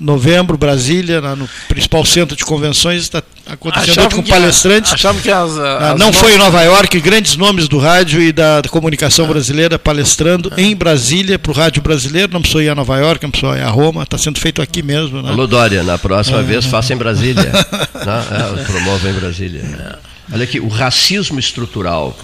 novembro, Brasília, no principal centro de convenções, está acontecendo com palestrantes. Achava que as, ah, as não foi em Nova York, grandes nomes do rádio e da, da comunicação brasileira palestrando em Brasília para o rádio brasileiro. Não precisou ir a Nova York, não precisou ir a Roma, está sendo feito aqui mesmo. Né? Alô, Dória, na próxima é. vez faça em Brasília. né? é, promova em Brasília. É. Olha aqui, o racismo estrutural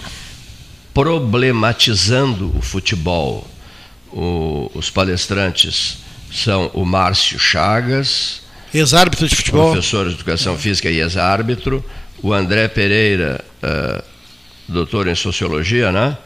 problematizando o futebol. O, os palestrantes são o Márcio Chagas, ex-árbitro de futebol, professor de educação física e ex-árbitro, o André Pereira, uh, doutor em sociologia, né?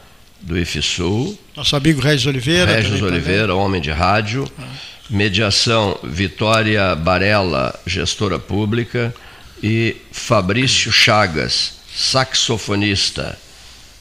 Do IFSUL. Nosso amigo Regis Oliveira. Regis Oliveira, também. homem de rádio. Ah. Mediação Vitória Barella, gestora pública. E Fabrício Chagas, saxofonista.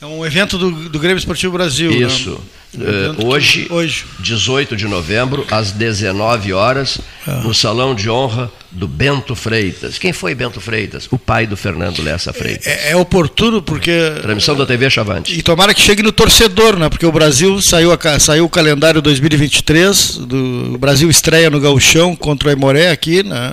É um evento do, do Grêmio Esportivo Brasil. Né? Isso. Né? Uh, hoje, hoje, 18 de novembro, às 19 horas, ah. no Salão de Honra do Bento Freitas. Quem foi Bento Freitas? O pai do Fernando Lessa Freitas. É, é oportuno porque. Transmissão da TV Chavante. E tomara que chegue no torcedor, né? Porque o Brasil saiu, a, saiu o calendário 2023, do, o Brasil estreia no Gauchão contra o Aimoré aqui, né?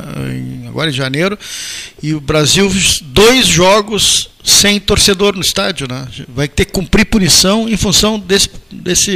Em, agora em janeiro. E o Brasil, dois jogos sem torcedor no estádio, né? Vai ter que cumprir punição em função desse, desse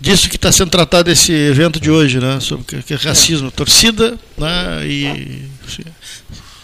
disso que está sendo tratado esse evento de hoje, né? Sobre que, é racismo, torcida, né? E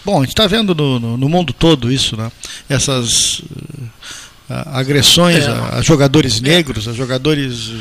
bom, a gente está vendo no, no, no, mundo todo isso, né? Essas uh, agressões é. a, a, jogadores negros, a jogadores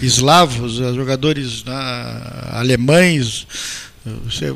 eslavos, a jogadores né, alemães. Você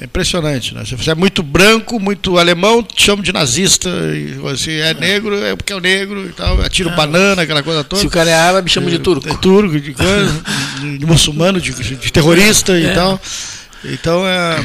é impressionante, né? Se você é muito branco, muito alemão, te chamam de nazista. E você é negro, é porque é o negro e tal. Atira banana, aquela coisa toda. Se o cara é árabe, chama de turco. É, turco, de, coisa, de, de muçulmano, de, de terrorista é. e tal. Então é.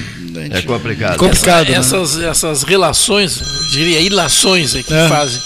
É complicado. complicado Essa, né? essas, essas relações, diria ilações é que é. fazem,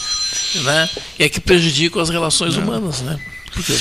né? É que prejudicam as relações é. humanas, né?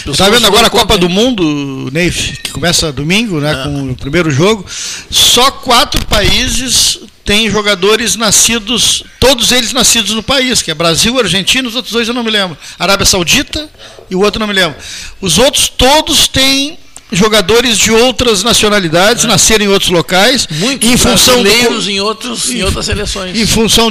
Está vendo agora a Copa do Mundo, Neif, que começa domingo, né, com o primeiro jogo. Só quatro países têm jogadores nascidos, todos eles nascidos no país, que é Brasil, Argentina, os outros dois eu não me lembro. Arábia Saudita e o outro não me lembro. Os outros todos têm jogadores de outras nacionalidades é. nasceram em outros locais Muitos em função do, em outros em, em outras seleções em função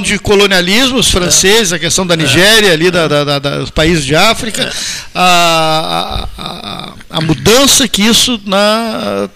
de colonialismo os franceses é. a questão da Nigéria ali da, da, da, dos países de África é. a, a, a, a mudança que isso na,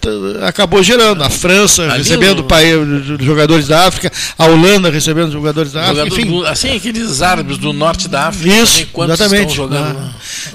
acabou gerando. A França Ali recebendo no... jogadores da África, a Holanda recebendo jogadores da África, enfim. Assim, aqueles árabes do norte da África. Isso, exatamente. Né?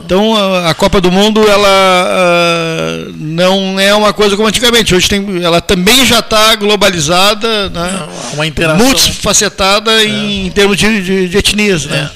Então, a, a, Copa do Mundo, ela uh, não é uma coisa como antigamente. Hoje tem, ela também já está globalizada, né? uma interação. multifacetada é. em, em termos de, de, de etnias. Né?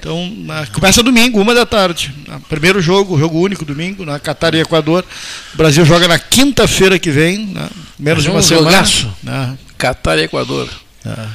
É. Então, começa domingo, uma da tarde. Primeiro jogo, jogo único, domingo, na Catar e Equador. O Brasil joga na quinta-feira que vem, né? menos de uma um semana. Jogaço. Né? Catar e Equador. É.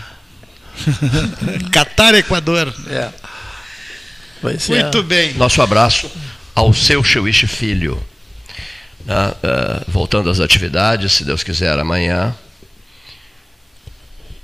Catar e Equador. É. Muito bem. Nosso abraço ao seu Chewish Filho. Né? Uh, voltando às atividades, se Deus quiser, amanhã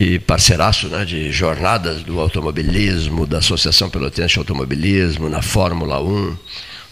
e parceiraço né, de jornadas do automobilismo, da Associação Pelotense de Automobilismo, na Fórmula 1. Né,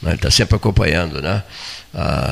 ele está sempre acompanhando né, a,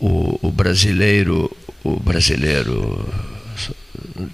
o, o, brasileiro. O brasileiro.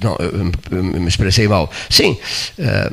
Não, eu, eu me expressei mal. Sim, é,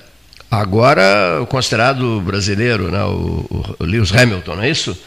agora considerado brasileiro, né, o, o Lewis Hamilton, não é isso?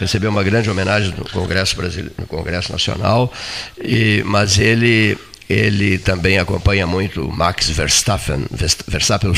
recebeu uma grande homenagem no Congresso Brasileiro, no Congresso Nacional, e, mas ele ele também acompanha muito Max Verstappen, Verstappen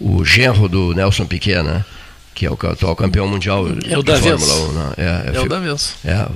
o, o genro do Nelson Piquet, né? que é o atual campeão mundial é o de Fórmula 1. Né? É, é, é o da vez. É,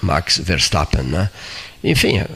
Max Verstappen, né? Enfim, é,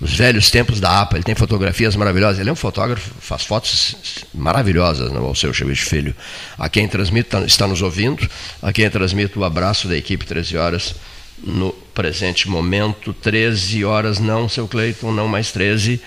os velhos tempos da APA, ele tem fotografias maravilhosas. Ele é um fotógrafo, faz fotos maravilhosas, né, o seu Chevich Filho. A quem transmite, tá, está nos ouvindo, a quem transmite o abraço da equipe 13 horas no presente momento, 13 horas, não, seu Cleiton, não mais 13,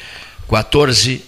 14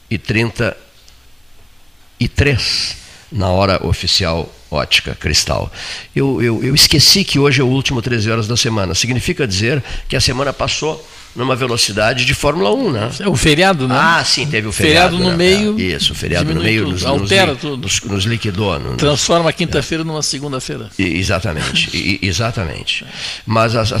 e 33 na hora oficial ótica cristal. Eu, eu, eu esqueci que hoje é o último 13 horas da semana. Significa dizer que a semana passou numa velocidade de Fórmula 1, né? É o feriado, né? Ah, sim, teve o feriado. Feriado no né? meio. É, isso, o feriado no meio nos, altera nos, tudo. Nos, nos liquidou. Nos, Transforma a quinta-feira é. numa segunda-feira. Exatamente, e, exatamente. Mas a, a,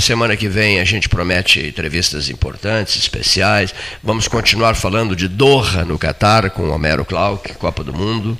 semana que vem a gente promete entrevistas importantes, especiais. Vamos continuar falando de Doha, no Catar, com Homero Clark, Copa do Mundo.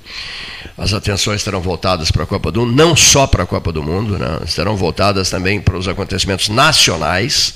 As atenções estarão voltadas para a Copa do Mundo, não só para a Copa do Mundo, né? estarão voltadas também para os acontecimentos nacionais.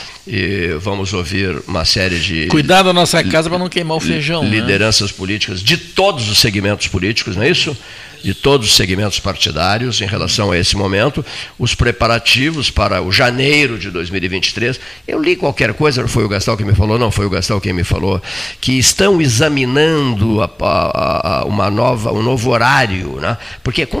E vamos ouvir uma série de. Cuidar da nossa casa para não queimar o feijão. Né? Lideranças né? políticas de todos os segmentos políticos, não é isso? De todos os segmentos partidários em relação a esse momento, os preparativos para o janeiro de 2023. Eu li qualquer coisa, foi o Gastal que me falou, não foi o Gastal quem me falou, que estão examinando a, a, a, uma nova, um novo horário, né? porque, com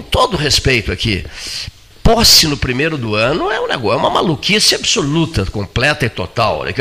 todo respeito aqui, posse no primeiro do ano é um negócio, é uma maluquice absoluta, completa e total. Né?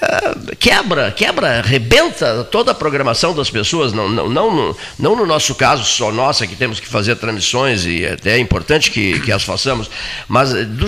É, quebra, quebra, rebenta toda a programação das pessoas, não, não, não, não no nosso caso só nossa, que temos que fazer transmissões, e até é importante que, que as façamos, mas do,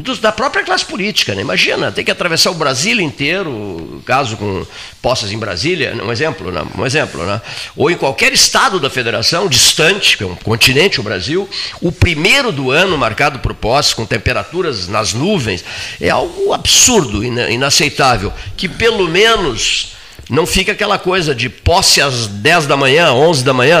do, da própria classe política. Né? Imagina, tem que atravessar o Brasil inteiro, caso com posses em Brasília, um exemplo, né? um exemplo, né? ou em qualquer estado da federação, distante, que é um continente, o Brasil, o primeiro do ano, marcado por posses, com temperaturas nas nuvens, é algo absurdo, inaceitável, que pelo menos não fica aquela coisa de posse às 10 da manhã, 11 da manhã,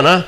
né?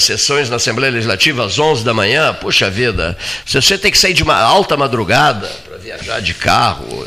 sessões na Assembleia Legislativa às 11 da manhã, puxa vida, você tem que sair de uma alta madrugada para viajar de carro,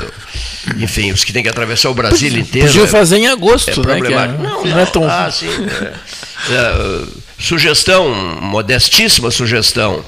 enfim, os que têm que atravessar o Brasil inteiro. Podia fazer em agosto, é né? É, não, não, não, é tão... Ah, sim. É, é, sugestão, modestíssima sugestão.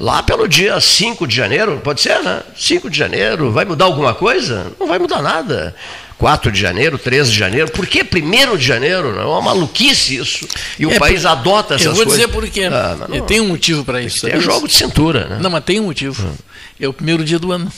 Lá pelo dia 5 de janeiro, pode ser, né? 5 de janeiro, vai mudar alguma coisa? Não vai mudar nada. 4 de janeiro, 13 de janeiro, por que 1 de janeiro? Não é uma maluquice isso. E o é, país adota essas coisas. Eu vou dizer por quê. Ah, não, tem um motivo para isso. É jogo de cintura, né? Não, mas tem um motivo. Hum. É o primeiro dia do ano.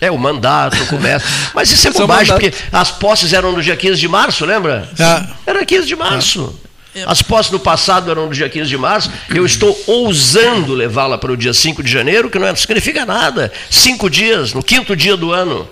É, o mandato começa. Mas isso é bobagem, porque as posses eram no dia 15 de março, lembra? Ah. Era 15 de março. Ah. As posses no passado eram no dia 15 de março, eu estou ousando levá-la para o dia 5 de janeiro, que não é, significa nada. Cinco dias, no quinto dia do ano.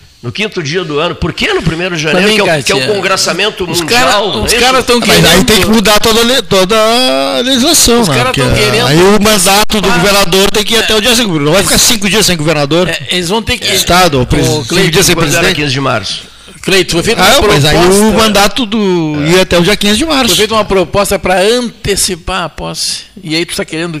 No quinto dia do ano. Por que no primeiro de janeiro, que é, o, que é o congraçamento os mundial? Cara, os caras estão querendo. Aí tem que mudar toda, toda a legislação. Os né? caras estão querendo. Aí o mandato do governador tem que ir até o dia 5. Não vai ficar cinco dias sem governador. É, eles vão ter que. Estado, ou cinco dias sem presidente. 15 de março. Cleito, foi feita ah, uma proposta. Mas aí o mandato do é. ia até o dia 15 de março. Foi feita uma proposta para antecipar a posse. E aí tu está querendo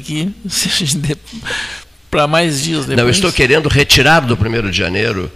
que para mais dias depois. Não, eu estou querendo retirar do 1 de janeiro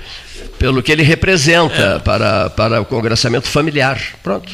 pelo que ele representa é. para, para o congressamento familiar. Pronto.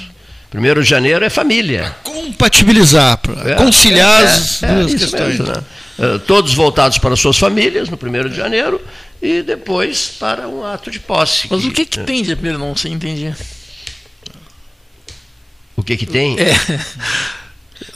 1 de janeiro é família. Compatibilizar, é, conciliar é, as é, duas questões. Mesmo, né? Eh, todos voltados para suas famílias no 1 de janeiro e depois para um ato de posse. Mas que, o que, que tem de primeiro? Não sei entender. O que que tem? É.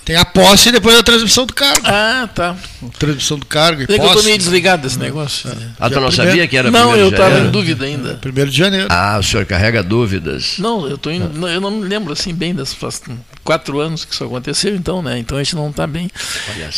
Tem a posse e depois a transmissão do cargo. Ah, tá. Transmissão do cargo e é posse. eu estou meio desligado desse negócio. Ah, tu não primeiro... sabia que era Não, eu estava em dúvida ainda. Primeiro de janeiro. Ah, o senhor carrega dúvidas. Não, eu tô in... ah. eu não me lembro assim bem das faz quatro anos que isso aconteceu, então, né? Então a gente não está bem.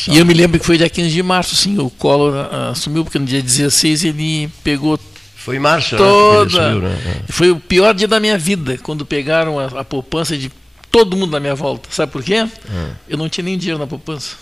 E eu me lembro que foi dia 15 de março, sim, o Collor uh, assumiu, porque no dia 16 ele pegou foi em março, né, toda... né? né? Foi o pior dia da minha vida, quando pegaram a, a poupança de todo mundo na minha volta. Sabe por quê? Ah. Eu não tinha nem dinheiro na poupança.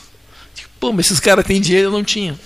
Tipo, pô, mas esses caras têm dinheiro, eu não tinha.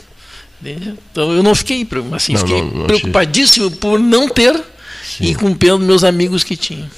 Então eu não fiquei, assim, não, fiquei não, não preocupadíssimo por não ter Sim. e dos meus amigos que tinham.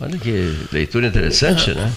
Olha que leitura interessante, ah. né?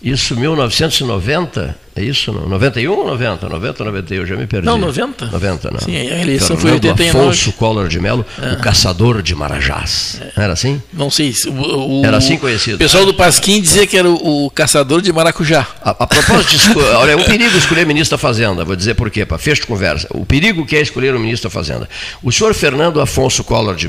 Isso 1990, é isso? Não? 91 ou 90? 90 ou 91, já me perdi. Não, 90. 90, não. Sim, a eleição foi 89. Afonso Collor de Mello, é. o caçador de Marajás. É. Era assim? Não sei. O, o, era assim conhecido. O pessoal do Pasquim dizia que era o, o caçador de maracujá. A, a propósito, olha, é um perigo escolher ministro da Fazenda. Vou dizer por quê, para fecho de conversa. O perigo que é escolher o ministro da Fazenda. O senhor Fernando Afonso Collor de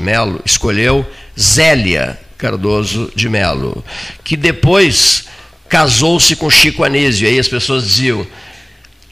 Mello escolheu Zélia Cardoso de Mello, que depois casou-se com Chico Anísio. Aí as pessoas diziam,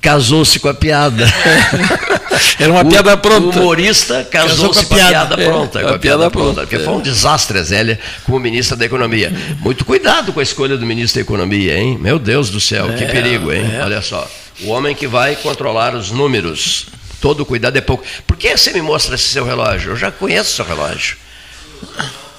casou-se com a piada. Era uma o, piada pronta. O humorista casou-se com, a piada, piada pronta. É, com a, a piada, piada pronta. Porque é. foi um desastre Zélia como ministra da Economia. Muito cuidado com a escolha do ministro da Economia, hein? Meu Deus do céu, é, que perigo, hein? É. Olha só. O homem que vai controlar os números. Todo cuidado é pouco. Por que você me mostra esse seu relógio? Eu já conheço seu relógio.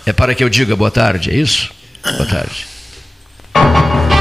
É para que eu diga boa tarde, é isso? Boa tarde. Thank you.